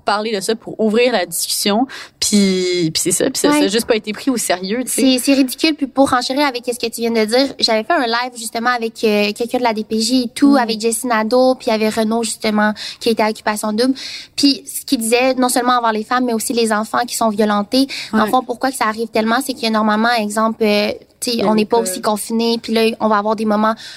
parler de ça, pour ouvrir la discussion, puis puis c'est ça, puis ça, ça a Ouais. juste pas été pris au sérieux. C'est c'est ridicule. Puis pour enchérir avec ce que tu viens de dire, j'avais fait un live justement avec euh, quelqu'un de la DPJ et tout, Mm. avec Jessie Nadeau, puis il y avait Renaud justement qui était à Occupation Double. Puis ce qu'il disait, non seulement envers les femmes, mais aussi les enfants qui sont violentés. En Ouais. fond, pourquoi que ça arrive tellement, c'est qu'il y a normalement, exemple, euh, tu sais, Il y a on n'est pas aussi confinés, puis là, on va avoir des moments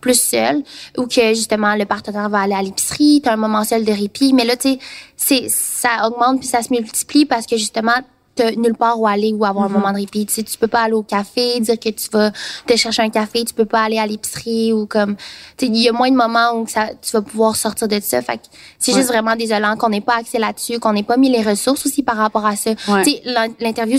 plus seuls, ou que justement le partenaire va aller à l'épicerie, t'as un moment seul de répit, mais là, tu sais, c'est ça augmente puis ça se multiplie parce que justement t'as nulle part où aller ou avoir un moment de répit. Tu sais, tu peux pas aller au café, dire que tu vas te chercher un café, tu peux pas aller à l'épicerie ou comme, tu sais, il y a moins de moments où ça, tu vas pouvoir sortir de ça. Fait que c'est Ouais. juste vraiment désolant qu'on n'ait pas accès là-dessus, qu'on n'ait pas mis les ressources aussi par rapport à ça. Ouais. Tu sais, l'in- l'interview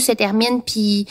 se termine puis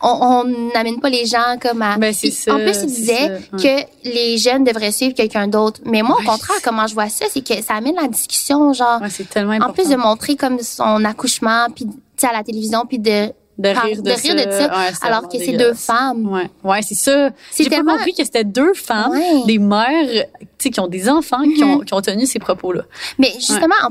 on n'amène pas les gens comme à. Ben, c'est Puis, ça, en plus, il disait ça, que les jeunes devraient suivre quelqu'un d'autre. Mais moi, au contraire, comment je vois ça, c'est que ça amène la discussion, genre, Ouais, c'est tellement en important. plus de montrer comme son accouchement, puis à la télévision, puis de rire de, de rire de ça, Ouais, alors que c'est deux femmes. Ouais, ouais, c'est ça. J'ai pas compris que c'était deux femmes, Ouais. des mères, qui ont des enfants, qui, Mhm. ont, qui ont tenu ces propos-là. Mais justement, en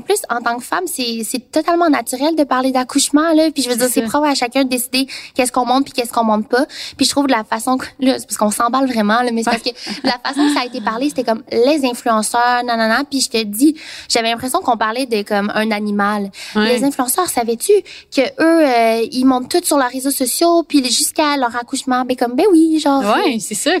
plus, en tant que femme, c'est c'est totalement naturel de parler d'accouchement là. Puis je veux dire, c'est propre à chacun de décider qu'est-ce qu'on monte puis qu'est-ce qu'on monte pas. Puis je trouve de la façon que là, c'est parce qu'on s'emballe vraiment là, mais c'est parce que la façon que ça a été parlé, c'était comme les influenceurs, nanana. Puis je te dis, j'avais l'impression qu'on parlait de comme un animal. Ouais. Les influenceurs, savais-tu que eux, euh, ils montent tout sur leurs réseaux sociaux puis jusqu'à leur accouchement, ben comme ben oui, genre. Ouais, c'est ça.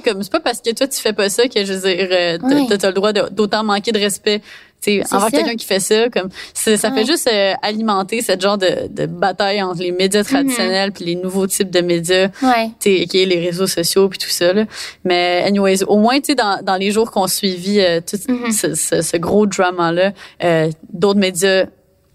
Comme c'est pas parce que toi tu fais pas ça que je veux dire, t'as t'as le droit d'autant manquer de respect. Tu envers quelqu'un qui fait ça, comme ça Ouais. fait juste euh, alimenter cette genre de, de bataille entre les médias traditionnels puis les nouveaux types de médias. Ouais. tu qui est les réseaux sociaux puis tout ça là. Mais anyways, au moins tu dans, dans les jours qu'on suivi euh, tout Mhm. ce, ce, ce gros drama là, euh, d'autres médias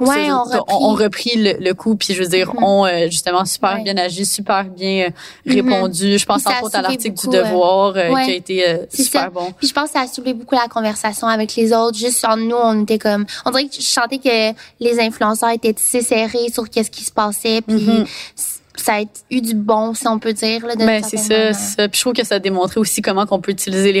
Ouais, on repris. repris le, le coup puis je veux dire Mhm. ont euh, justement super Ouais. bien agi, super bien euh, Mhm. répondu. Je pense entre autres à l'article du euh, Devoir euh, ouais. qui a été euh, super ça. bon. Puis je pense que ça a soulevé beaucoup la conversation avec les autres. Juste en nous, on était comme, on dirait que je sentais que les influenceurs étaient tissés serrés sur qu'est-ce qui se passait. Puis Mhm. c- ça a eu du bon, si on peut dire. Là, de Ben, c'est ça, ça. Puis je trouve que ça a démontré aussi comment qu'on peut utiliser les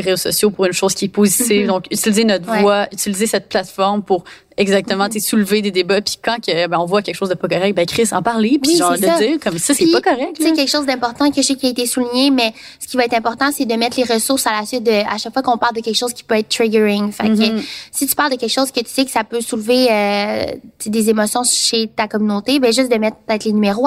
réseaux sociaux pour une chose qui est positive. Donc, utiliser notre Ouais. voix, utiliser cette plateforme pour exactement, tu soulever des débats. Puis quand que, ben, on voit quelque chose de pas correct, ben Chris, en parler, puis Oui, genre c'est de ça. dire comme ça, c'est pas correct. Là. quelque chose d'important que je sais qui a été souligné, mais ce qui va être important, c'est de mettre les ressources à la suite de, à chaque fois qu'on parle de quelque chose qui peut être triggering. Fait que, Mm-hmm. si tu parles de quelque chose que tu sais que ça peut soulever, euh, des émotions chez ta communauté, ben, juste de mettre peut-être les numéros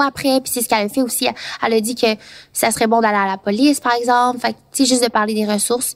après. Puis c'est ce qu'elle a fait aussi. Elle a dit que ça serait bon d'aller à la police, par exemple. Fait que, juste de parler des ressources,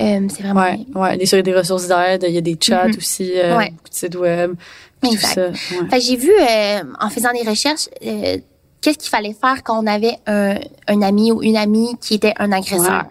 euh, c'est vraiment Ouais, ouais, sur des ressources d'aide, il y a des chats aussi, euh, Mm-hmm. Ouais. beaucoup de sites web, tout Exact. ça. ouais. Fait j'ai vu, euh, en faisant des recherches, euh, qu'est-ce qu'il fallait faire quand on avait un, un ami ou une amie qui était un agresseur?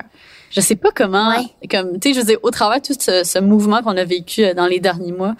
Je sais pas comment, comme, tu sais, je veux dire, au travers de tout ce, ce mouvement qu'on a vécu euh, dans les derniers mois,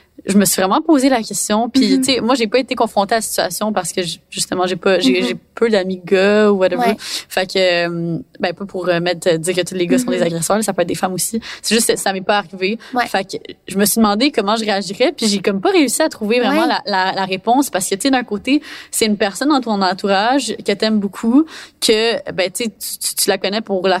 je me suis vraiment posé la question. Puis, Mm-hmm. tu sais, moi, j'ai pas été confrontée à la situation parce que justement, j'ai pas, j'ai, j'ai peu d'amis gars ou whatever. Mm-hmm. Ouais. Fait que, euh, ben pas pour euh, mettre dire que tous les gars sont des agresseurs, là, ça peut être des femmes aussi. C'est juste ça m'est pas arrivé. Mm-hmm. Ouais. Fait que je me suis demandé comment je réagirais, puis j'ai comme pas réussi à trouver vraiment Ouais. la, la, la réponse parce que tu sais d'un côté, c'est une personne dans ton entourage que t'aimes beaucoup, que ben tu tu, tu- la connais pour la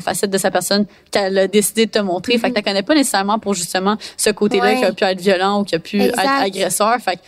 facette de sa personne qu'elle a décidé de te montrer. Fait que tu la connais pas nécessairement pour justement ce côté-là Mm-hmm. Qui a pu être violent ou qui a pu. Mm-hmm. Agresseur. Fait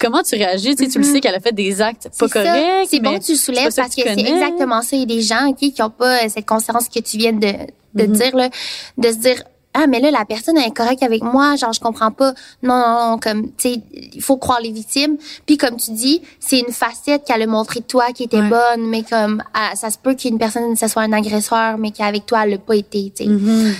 comment tu réagis? Tu sais, tu le sais qu'elle a fait des actes pas corrects. C'est bon que tu soulèves parce que c'est exactement ça. Il y a des gens ok, qui ont pas euh, cette conscience que tu viens de, de Mm-hmm. dire, là, de se dire ah mais là la personne est correcte avec moi genre je comprends pas non non, non comme tu sais il faut croire les victimes puis comme tu dis c'est une facette qu'elle a montré de toi qui était Ouais. bonne mais comme ah, ça se peut qu'une personne ça soit un agresseur mais qu'avec toi elle l'a pas été tu sais Mm-hmm.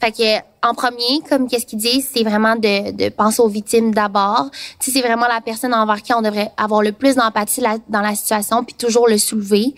fait que en premier, comme qu'est-ce qu'ils disent, c'est vraiment de, de penser aux victimes d'abord. Tu sais, c'est vraiment la personne envers qui on devrait avoir le plus d'empathie dans la situation, puis toujours le soulever.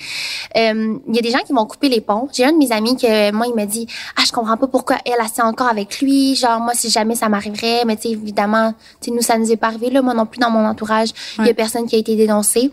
Euh, Il y a des gens qui vont couper les ponts. J'ai un de mes amis que moi, il m'a dit, ah, je comprends pas pourquoi elle est encore avec lui. Genre moi, si jamais ça m'arriverait, mais tu sais, évidemment, tu sais, nous ça nous est pas arrivé là, moi non plus dans mon entourage, il y a Ouais. personne qui a été dénoncé.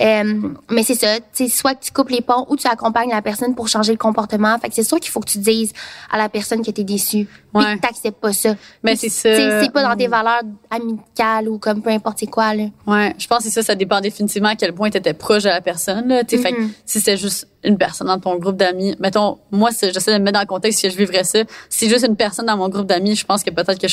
Euh, mais c'est ça, tu sais, soit que tu coupes les ponts ou tu accompagnes la personne pour changer le comportement. Fait que c'est sûr qu'il faut que tu dises à la personne que t'es déçu, puis Ouais. que t'acceptes pas ça. Mais Puis, c'est ça. C'est pas dans tes Mm. valeurs amicales ou comme peu importe c'est quoi là. Ouais, je pense que ça, ça dépend définitivement à quel point tu étais proche de la personne. Là. Fait Mhm. si c'est juste une personne dans ton groupe d'amis, mettons, moi, j'essaie de me mettre dans le contexte que je vivrais ça. Si juste une personne dans mon groupe d'amis, je pense que peut-être que je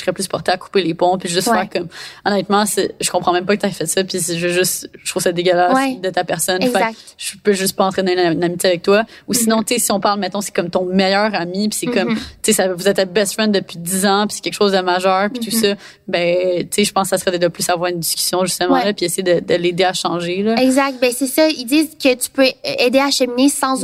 serais plus portée à couper les ponts puis juste Ouais. faire comme, honnêtement, je comprends même pas que tu fait ça puis je juste, je trouve ça dégueulasse Ouais. de ta personne. Fait Exact. je peux juste pas entraîner une, une amitié avec toi. Ou sinon, tu sais, si on parle, mettons, c'est comme ton meilleur ami puis c'est comme, Mhm. tu sais, vous êtes best friend depuis 10 ans puis c'est quelque chose de majeur puis tout ça, ben, tu sais, je pense que ça serait de plus avoir une discussion justement Ouais. là puis essayer de, de l'aider à changer là. Exact. Ben c'est ça. Ils disent que tu peux aider à cheminer sans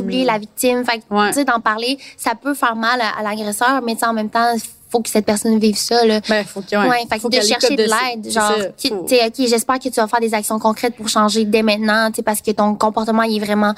oublier la victime. Fait que Ouais. tu sais d'en parler, ça peut faire mal à, à l'agresseur, mais en même temps, faut que cette personne vive ça là. Ben, faut que, ouais. Ouais, fait que Faut de chercher de l'aide, genre, tu sais, ok, j'espère que tu vas faire des actions concrètes pour changer dès maintenant, tu sais, parce que ton comportement il est vraiment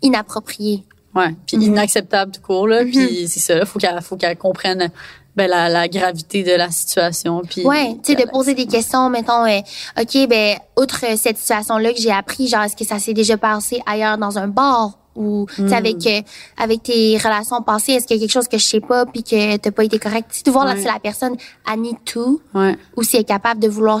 inapproprié. Ouais, puis Mhm. inacceptable tout court là, puis c'est ça, là, faut qu'elle faut qu'elle comprenne ben la, la gravité de la situation puis Ouais, tu sais, de poser des questions, mettons, euh, ok, ben, outre cette situation-là que j'ai appris, genre, est-ce que ça s'est déjà passé ailleurs dans un bar? Ou, Hmm. sais, avec euh, avec tes relations passées, est-ce qu'il y a quelque chose que je sais pas puis que t'as pas été correct, tu sais, de voir là si la personne a need to Ouais. ou si elle est capable de vouloir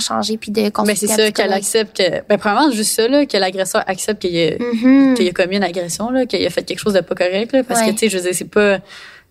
changer puis de Ben consulter c'est ça qu'elle accepte que ben premièrement juste ça là que l'agresseur accepte qu'il a Mhm. qu'il a commis une agression là, qu'il a fait quelque chose de pas correct là parce Ouais. que tu sais je veux dire c'est pas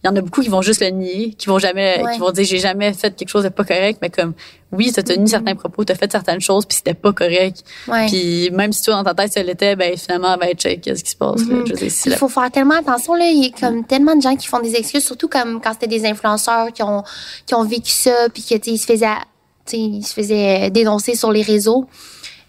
il y en a beaucoup qui vont juste le nier, qui vont jamais, Ouais. qui vont dire j'ai jamais fait quelque chose de pas correct, mais comme oui, t'as tenu certains propos, t'as fait certaines choses, puis c'était pas correct. Mm-hmm. Ouais. Puis même si toi dans ta tête ça l'était, ben finalement ben check qu'est-ce qui se passe. là? Mhm. Je dire, si Il faut faire tellement attention là, il y a comme tellement de gens qui font des excuses surtout comme quand c'était des influenceurs qui ont qui ont vécu ça puis que tu sais, ils se faisaient tu sais, ils se faisaient dénoncer sur les réseaux.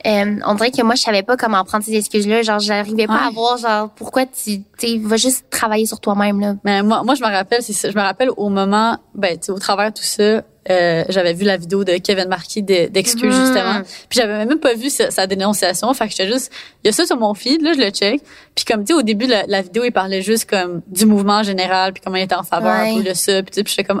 Euh, on dirait que moi je savais pas comment prendre ces excuses là, genre j'arrivais pas Ouais. à voir genre pourquoi tu tu sais va juste travailler sur toi-même là. Mais moi, moi, je me rappelle, c'est ça, je me rappelle au moment, ben, tu sais, au travers de tout ça, euh, j'avais vu la vidéo de Kevin Marquis de- d'excuses Mhm. justement. Puis j'avais même pas vu sa, sa dénonciation. Fait que j'étais juste, il y a ça sur mon feed, là, je le check. Puis comme tu sais, au début la, la vidéo, il parlait juste comme du mouvement général, puis comment il était en faveur Ouais. peu de ça. Puis tu sais, puis j'étais comme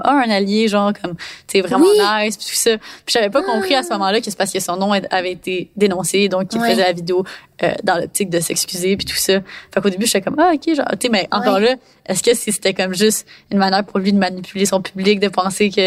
ah un allié, genre comme tu sais vraiment Oui. nice, puis tout ça. Puis j'avais pas compris à ce moment-là que c'est parce que son nom avait été dénoncé, donc il Ouais. faisait la vidéo euh, dans l'optique de s'excuser puis tout ça. Fait qu'au début, j'étais comme ah ok, genre tu sais, mais encore Ouais. là, est-ce que si c'était comme juste une manière pour lui de manipuler son public, de penser que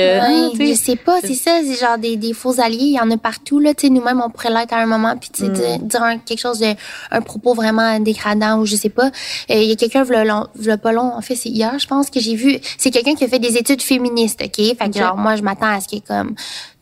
Je sais pas, c'est ça, c'est genre des, des faux alliés, il y en a partout là, tu sais nous-mêmes on pourrait l'être à un moment puis tu sais dire, Mm. dire un- quelque chose de un propos vraiment dégradant ou je sais pas. Euh, Il y a quelqu'un v'là pas long, en fait c'est hier je pense que j'ai vu, c'est quelqu'un qui a fait des études féministes, OK? Fait que genre moi je m'attends à ce qu'il y ait comme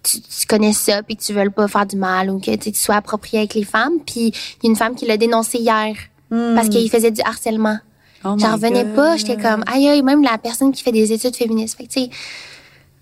tu, tu connais ça puis que tu veux pas faire du mal ou que tu sois approprié avec les femmes puis il y a une femme qui l'a dénoncé hier parce qu'il faisait du harcèlement. Oh J'en revenais God. pas, j'étais comme aïe aïe même la personne qui fait des études féministes. Fait que tu sais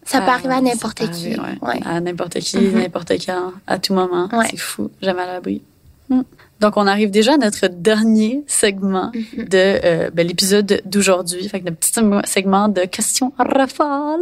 ça peut arriver à Ah, n'importe qui. arriver, ouais. Ouais. À n'importe qui, Mhm. n'importe quand, à tout moment. Ouais. C'est fou. Jamais à l'abri. Hmm. Donc, on arrive déjà à notre dernier segment Mhm. de euh, ben, l'épisode d'aujourd'hui. Fait que notre petit segment de questions rafales.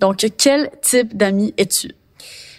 Donc, quel type d'ami es-tu? Là,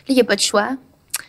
il n'y a pas de choix.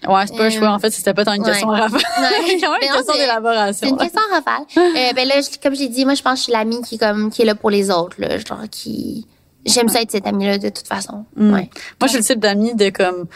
Ouais, c'est pas un Euh, choix. En fait, c'était pas tant une ouais. question rafale. Ouais. quand même une question d'élaboration. C'est une question rafale. Euh, ben là, comme j'ai dit, moi, je pense que je suis l'amie qui, comme, qui est là pour les autres. Là, genre, qui... J'aime ça être cette amie-là, de toute façon. Mm. Ouais. Moi, je suis le type d'ami de comme.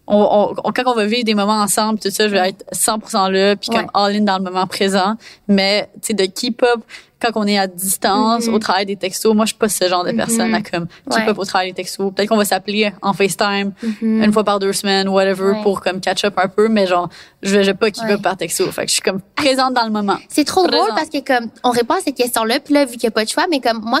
On, on- quand on va vivre des moments ensemble, tout ça, je vais être 100% là, puis comme Ouais. all in dans le moment présent. Mais, tu sais, de keep up quand on est à distance, Mhm. au travail des textos, moi, je suis pas ce genre de personne Mhm. à comme keep Ouais. up au travail des textos. Peut-être qu'on va s'appeler en FaceTime une fois par deux semaines, whatever, Ouais. pour comme catch up un peu, mais genre, je vais, pas keep up par texto. Fait que je suis comme présente dans le moment. C'est trop drôle Présent. parce que, comme, on répond à cette question-là, puis là, vu qu'il n'y a pas de choix, mais comme, moi,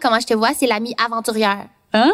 comment je te vois, c'est l'amie aventurière.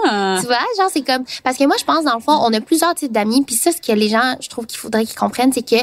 Ah! Tu vois, genre, c'est comme. Parce que moi, je pense, dans le fond, on a plusieurs types d'amis. Puis ça, ce que les gens, je trouve qu'il faudrait qu'ils comprennent, c'est que,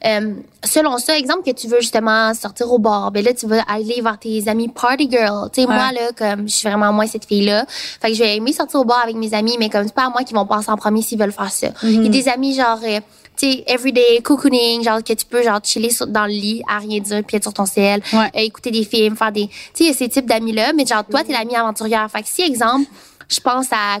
euh, selon ça, exemple que tu veux justement sortir au bar, ben là, tu vas aller voir tes amis party girl. Tu sais, Ouais. moi, là, comme, je suis vraiment moins cette fille-là. Fait que je vais aimer sortir au bar avec mes amis, mais comme, c'est pas à moi qui vont passer en premier s'ils veulent faire ça. Il y a des amis, genre, euh, tu sais, everyday cocooning, genre, que tu peux, genre, chiller sur- dans le lit, à rien dire, puis être sur ton ciel, Ouais. euh, écouter des films, faire des. Tu sais, il y a ces types d'amis-là, mais genre, toi, t'es l'ami aventurière. Fait que si, exemple, je pense à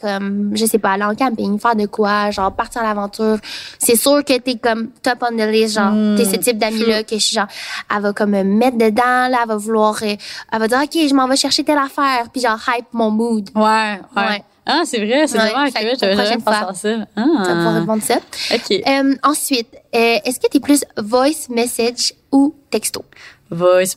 comme je sais pas aller en camping faire de quoi genre partir à l'aventure c'est sûr que t'es comme top on the list genre Mm, t'es ce type d'ami là que je suis genre elle va comme me mettre dedans là elle va vouloir euh, elle va dire ok je m'en vais chercher telle affaire puis genre hype mon mood Ouais, ouais. Ouais. Ah, c'est vrai, c'est Ouais, vraiment accurate. pour J'avais jamais pensé à ça. ça va pouvoir Ah. répondre ça OK. Euh, ensuite euh, est-ce que t'es plus voice message ou texto? Voice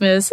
message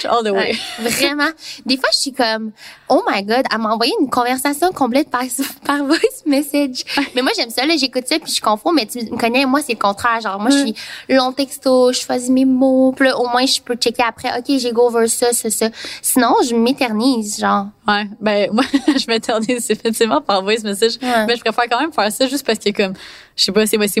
all the way. Ouais, vraiment. Des fois, je suis comme, oh my god, elle m'a envoyé une conversation complète par, par voice message. Mais moi, j'aime ça, là, j'écoute ça puis je confonds, mais tu me connais, moi, c'est le contraire. Genre, moi, je suis long texto, je choisis mes mots, puis là, au moins, je peux checker après, OK, j'ai go over ça, ça, ça. Sinon, je m'éternise, genre. Ouais, ben moi je m'éternise effectivement par voice message, Ouais. mais je préfère quand même faire ça juste parce que comme je sais pas, c'est c'est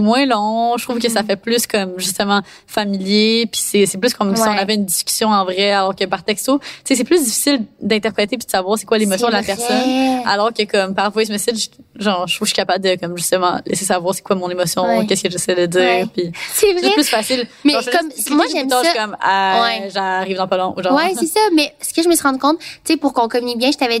moins long, je trouve que ça fait plus comme justement familier, puis c'est c'est plus comme si on avait une discussion en vrai alors que par texto, tu sais c'est plus difficile d'interpréter puis de savoir c'est quoi l'émotion de la vrai. personne. Alors que comme par voice message, genre je trouve que je suis capable de comme justement laisser savoir c'est quoi mon émotion, Ouais. qu'est-ce que j'essaie de dire puis C'est plus facile. Mais Genre, comme- juste moi, j'aime ça. comme ah, j'arrive dans pas long, genre. Ouais, c'est ça. Mais ce que je me suis rendu compte, tu sais, pour qu'on communique bien, je t'avais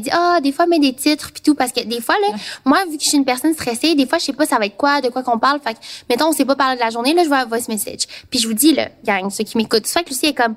dit, ah, des fois, mets des titres puis tout, parce que des fois, là, moi, vu que je suis une personne stressée, des fois, je sais pas, ça va être quoi, de quoi qu'on parle. Fait que, mettons, on s'est pas parlé de la journée, là, je vois un voice message. Puis je vous dis, là, gang, ceux qui m'écoutent, soit que Lucie est comme,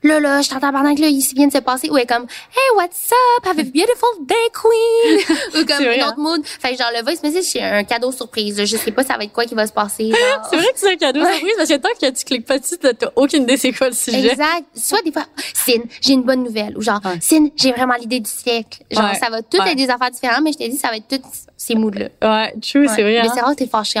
là, là, je t'entends pendant que là, ici vient de se passer, ou elle est comme, hey, what's up? Have a beautiful day, queen! ou comme une hein? autre mood. Fait que genre, le voice message, c'est un cadeau surprise. là. Je sais pas, ça va être quoi qui va se passer. C'est vrai que c'est un cadeau surprise parce que tant que tu cliques pas dessus, t'as aucune idée c'est quoi le sujet. Exact. Soit des fois, Sin, j'ai une bonne nouvelle. Ou genre, Ouais. Sin, j'ai vraiment l'idée du siècle. Genre, Ouais. ça va tout Ouais. être des affaires différentes, mais je t'ai dit, ça va être toutes ces moods-là. Ouais, true, c'est vrai. Mais hein? c'est rare que t'es fâché.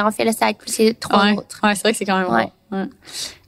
En fait, là, c'est avec plus les trois Ouais, autres. ouais c'est vrai que c'est quand même Ouais. bon.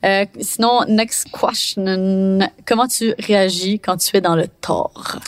Euh, sinon, next question. Comment tu réagis quand tu es dans le tort?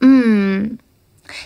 Hmm.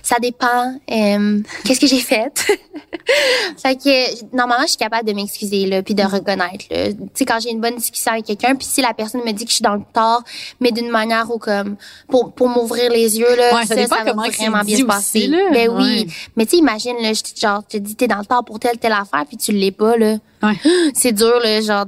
Ça dépend. euh, Qu'est-ce que j'ai fait? fait que normalement, je suis capable de m'excuser là, puis de reconnaître. là. Tu sais, quand j'ai une bonne discussion avec quelqu'un, puis si la personne me dit que je suis dans le tort, mais d'une manière où comme pour pour m'ouvrir les yeux là, Ouais, ça dépend va comment c'est vraiment bien se passer. là. Ben Ouais. oui. Mais tu imagine là, je, genre, je te dis t'es dans le tort pour telle telle affaire, puis tu l'es pas là. Ouais. C'est dur là, genre.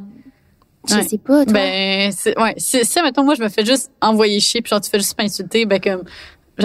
Je Ouais. sais pas. Toi. Ben, ouais, si, si, mettons, moi, je me fais juste envoyer chier, puis genre, tu fais juste m'insulter, ben, comme,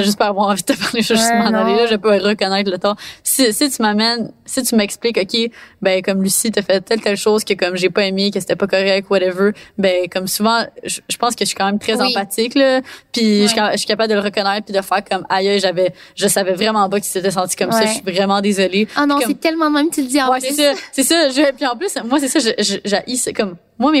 j'ai juste pas avoir envie de te parler, je vais juste m'en aller, là, je pas reconnaître le tort. Si, si tu m'amènes, si tu m'expliques, OK, ben, comme Lucie t'a fait telle, telle chose que, comme, j'ai pas aimé, que c'était pas correct, whatever, ben, comme souvent, je, je pense que je suis quand même très Oui. empathique, là, puis je, je suis capable de le reconnaître, puis de faire comme, aïe, j'avais, je savais vraiment pas que tu t'étais senti comme ça, je suis vraiment désolée. Ah non, c'est tellement même tu le dis en Ouais, c'est ça. C'est ça. Je, puis en plus, moi, c'est ça, c'est comme, moi, mes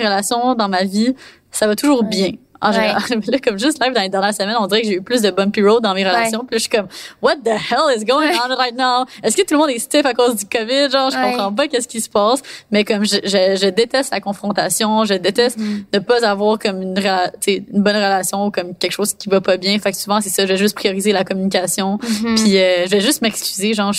relations dans ma vie, ça va toujours bien. En général. là, comme juste live dans les dernières semaines, on dirait que j'ai eu plus de bumpy road dans mes relations. Puis là, je suis comme, what the hell is going on right now? Est-ce que tout le monde est stiff à cause du COVID? Genre, je comprends pas qu'est-ce qui se passe. Mais comme je, je, je déteste la confrontation, je déteste Mm-hmm. ne pas avoir comme une, une bonne relation ou comme quelque chose qui va pas bien. Fait que souvent, c'est ça, je vais juste prioriser la communication. Mm-hmm. Puis euh, je vais juste m'excuser. Genre, je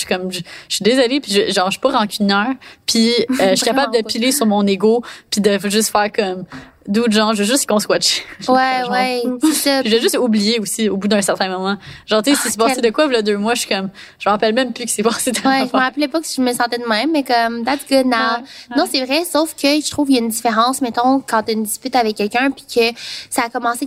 suis comme, je, je suis désolée. Puis je, genre, je suis pas rancunière. Puis euh, je suis capable de piler sur mon ego. Puis de juste faire comme, d'où genre, je veux juste qu'on chill. Ouais, Genre, ouais, c'est ça. puis j'ai juste oublié aussi au bout d'un certain moment. Genre, tu sais, si c'est passé quel- de quoi, a deux mois, je suis comme, je me rappelle même plus que c'est passé de Ouais, je me rappelais pas que je me sentais de même, mais comme, that's good now. Ouais, Non, c'est vrai, sauf que je trouve qu'il y a une différence, mettons, quand t'as une dispute avec quelqu'un, puis que ça a commencé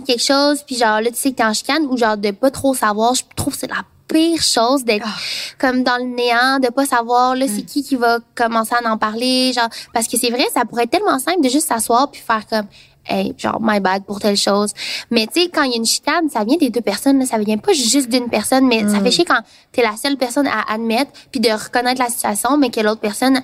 quelque chose, puis genre, là, tu sais que t'es en chicane, ou genre, de pas trop savoir, je trouve que c'est la pire chose d'être Ah. comme dans le néant, de pas savoir, là, c'est qui qui va commencer à en parler, genre, parce que c'est vrai, ça pourrait être tellement simple de juste s'asseoir puis faire comme, hey, genre, my bad pour telle chose. Mais tu sais, quand il y a une chicane, ça vient des deux personnes, là, ça vient pas juste d'une personne, mais ça fait chier quand t'es la seule personne à admettre puis de reconnaître la situation, mais que l'autre personne,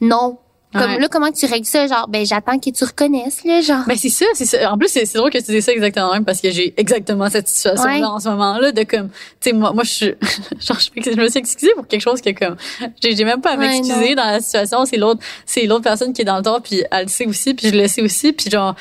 non. Comme Ouais. là, comment tu règles ça? Genre, ben, j'attends que tu reconnaisses, là, genre. Mais c'est ça, c'est ça. En plus, c'est c'est drôle que tu dises ça exactement même parce que j'ai exactement cette situation-là Ouais. en ce moment-là de comme, tu sais, moi, moi, je suis, genre, je, me suis excusée pour quelque chose que comme, j'ai même pas à Ouais, m'excuser dans la situation. C'est l'autre, c'est l'autre personne qui est dans le tort puis elle le sait aussi puis je le sais aussi puis genre,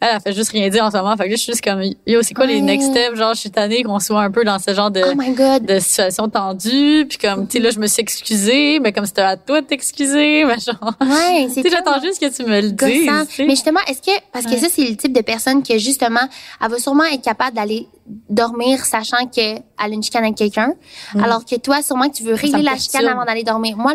elle, elle fait juste rien dire en ce moment. Fait que là, je suis juste comme, yo, c'est quoi les next steps? Genre, je suis tannée qu'on soit un peu dans ce genre de, oh de situation tendue puis comme, tu sais, là, je me suis excusée, mais comme c'était à toi de t'excuser, mais genre, Ouais, tu c'est sais, j'attends juste que tu me le dises. Mais justement, est-ce que parce que ça c'est le type de personne que justement, elle va sûrement être capable d'aller dormir sachant que elle a une chicane avec quelqu'un, alors que toi sûrement que tu veux régler Mm. la chicane avant d'aller dormir. Moi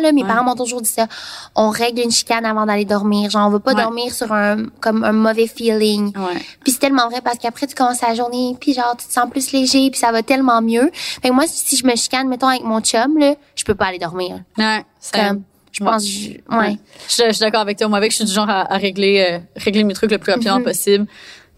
là, mes Ouais. parents m'ont toujours dit ça. On règle une chicane avant d'aller dormir. Genre on veut pas Ouais. dormir sur un comme un mauvais feeling. Ouais. Puis c'est tellement vrai parce qu'après tu commences la journée, puis genre tu te sens plus léger, puis ça va tellement mieux. Fait que moi si je me chicane mettons avec mon chum là, je peux pas aller dormir. Ouais, c'est- Comme je pense ouais. Je, je suis d'accord avec toi. Moi, avec, je suis du genre à, à régler, euh, régler mes trucs le plus rapidement possible.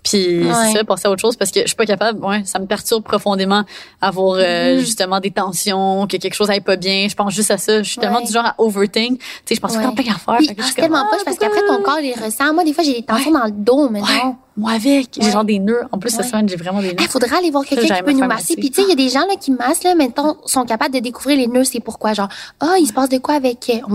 Puis Ouais. c'est ça, passer à autre chose parce que je suis pas capable. Ouais, ça me perturbe profondément avoir euh, justement des tensions, que quelque chose aille pas bien. Je pense juste à ça. Je suis tellement Ouais. du genre à overthink. Tu sais, je pense tout le temps plein d'affaires. Que ah, c'est tellement ah, poche parce qu'après ton corps il ressent. Moi des fois j'ai des tensions dans le dos, mais non. Moi avec, j'ai genre des nœuds. En plus, cette semaine, j'ai vraiment des nœuds. Il faudrait aller voir quelqu'un qui peut nous masser. Puis tu sais, il y a des gens là qui massent là, maintenant sont capables de découvrir les nœuds, c'est pourquoi genre ah, il se passe de quoi avec euh,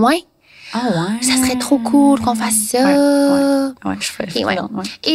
ouais, Ah ouais. ça serait trop cool qu'on fasse ça. Ouais, Ouais, je fais. je Et ouais.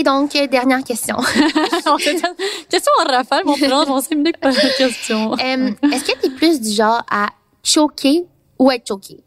donc euh, dernière question. question en rafale, mon frère, sais mieux que pas la question. Est-ce que tu es plus du genre à choquer ou être choqué?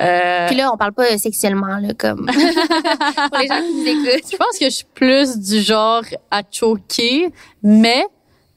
Euh, Puis là, on parle pas sexuellement là comme pour les gens qui nous écoutent. Je pense que je suis plus du genre à choquer, mais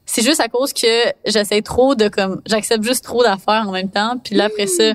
c'est juste à cause que j'essaie trop de comme j'accepte juste trop d'affaires en même temps, puis là après ça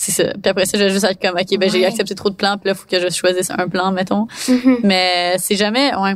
c'est ça. Puis après ça, je vais juste être comme OK, ben j'ai accepté trop de plans, puis là faut que je choisisse un plan mettons. Mhm. Mais c'est jamais ouais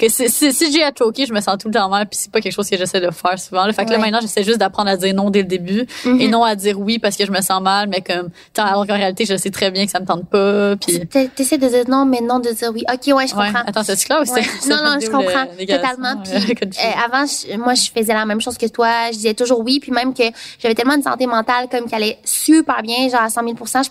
que si, si, si j'ai à choquer, je me sens tout le temps mal, puis c'est pas quelque chose que j'essaie de faire souvent. Là. Fait que là maintenant, j'essaie juste d'apprendre à dire non dès le début Mhm. et non à dire oui parce que je me sens mal, mais comme tant alors qu'en réalité, je sais très bien que ça me tente pas, puis T'es- T'essaies de dire non, mais non de dire oui. Ok, ouais, je Ouais. comprends. Attends, c'est clair ou Ouais. c'est Non, non, je comprends totalement. Puis, euh, avant, je- moi, je faisais la même chose que toi. Je disais toujours oui, puis même que j'avais tellement une santé mentale comme qui allait super bien, genre à 100 000% je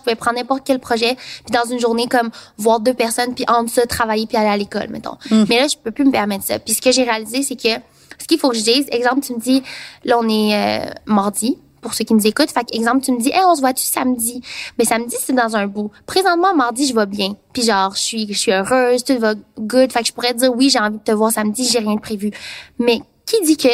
pouvais prendre n'importe quel projet, puis dans une journée comme voir deux personnes, puis entre ça travailler puis aller à l'école, mettons. Mm. Mais là, je peux plus me permettre ça. Puis ce que j'ai réalisé, c'est que ce qu'il faut que je dise, exemple, tu me dis, là, on est euh, mardi. Pour ceux qui nous écoutent, fait exemple, tu me dis, hey, on se voit-tu samedi? Mais samedi, c'est dans un bout. Présentement, mardi, je vais bien. Puis genre, je suis, je suis heureuse, tout va good. Fait que je pourrais te dire, oui, j'ai envie de te voir samedi, j'ai rien de prévu. Mais qui dit que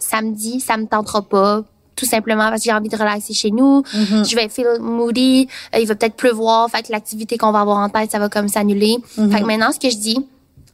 samedi, ça me tentera pas? Tout simplement parce que j'ai envie de relaxer chez nous. Mm-hmm. Je vais feel moody. euh, il va peut-être pleuvoir. Fait que l'activité qu'on va avoir en tête, ça va comme s'annuler. Mm-hmm. Fait que maintenant, ce que je dis,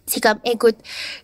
c'est comme, écoute,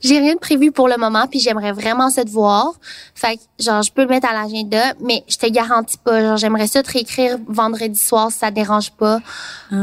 j'ai rien de prévu pour le moment, puis j'aimerais vraiment ça te voir. Fait que, genre, je peux le mettre à l'agenda, mais je te garantis pas. Genre, j'aimerais ça te réécrire vendredi soir si ça te dérange pas,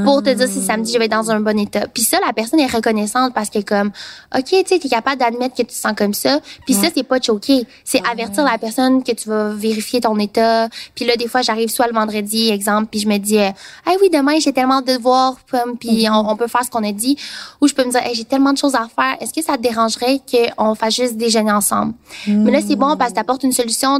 pour te dire si samedi je vais être dans un bon état. Puis ça, la personne est reconnaissante parce que comme, ok, tu sais, t'es capable d'admettre que tu te sens comme ça. Puis ça, c'est pas choquer, c'est avertir la personne que tu vas vérifier ton état. Puis là, des fois, j'arrive soit le vendredi, exemple, puis je me dis, ah oui, demain j'ai tellement de devoirs, puis on, on peut faire ce qu'on a dit, ou je peux me dire, hey, j'ai tellement de choses à faire. Est-ce que ça te dérangerait qu'on fasse juste déjeuner ensemble? Mais là, c'est bon parce que t'apportes une solution.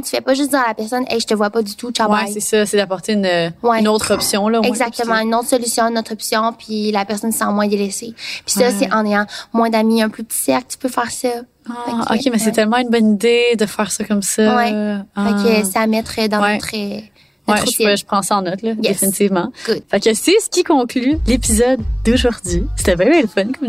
Tu fais pas juste dire à la personne, hey, je te vois pas du tout, ciao, Ouais, c'est ça, c'est d'apporter une, Ouais. une autre option là. moins, Exactement, une autre solution, une autre option, puis la personne se sent moins délaissée. Puis ça, c'est en ayant moins d'amis, un plus petit cercle, tu peux faire ça. Ah, ok, mais c'est tellement une bonne idée de faire ça comme ça. Ouais. Ah. Fait que c'est à mettre dans notre, euh, Ouais, je, prends ça en note, là, définitivement. Good. Fait que c'est ce qui conclut l'épisode d'aujourd'hui. C'était bien, bien le fun comme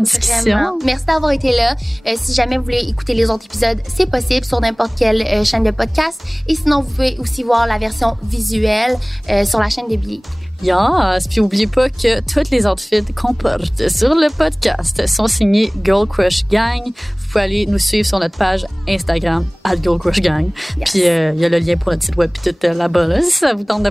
discussion. Vraiment. Merci d'avoir été là. Euh, si jamais vous voulez écouter les autres épisodes, c'est possible sur n'importe quelle euh, chaîne de podcast. Et sinon, vous pouvez aussi voir la version visuelle euh, sur la chaîne de Billy. Yes. Puis oubliez pas que toutes les outfits qu'on porte sur le podcast sont signés Girl Crush Gang. Vous pouvez aller nous suivre sur notre page Instagram, at Girl Crush Gang. Yes. Puis euh, il y a le lien pour notre site web puis tout euh, là-bas, là, si ça vous tente de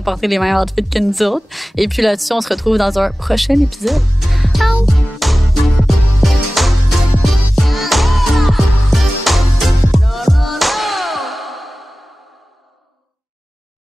porter les meilleurs outfits que nous autres. Et puis là-dessus, on se retrouve dans un prochain épisode. Ciao!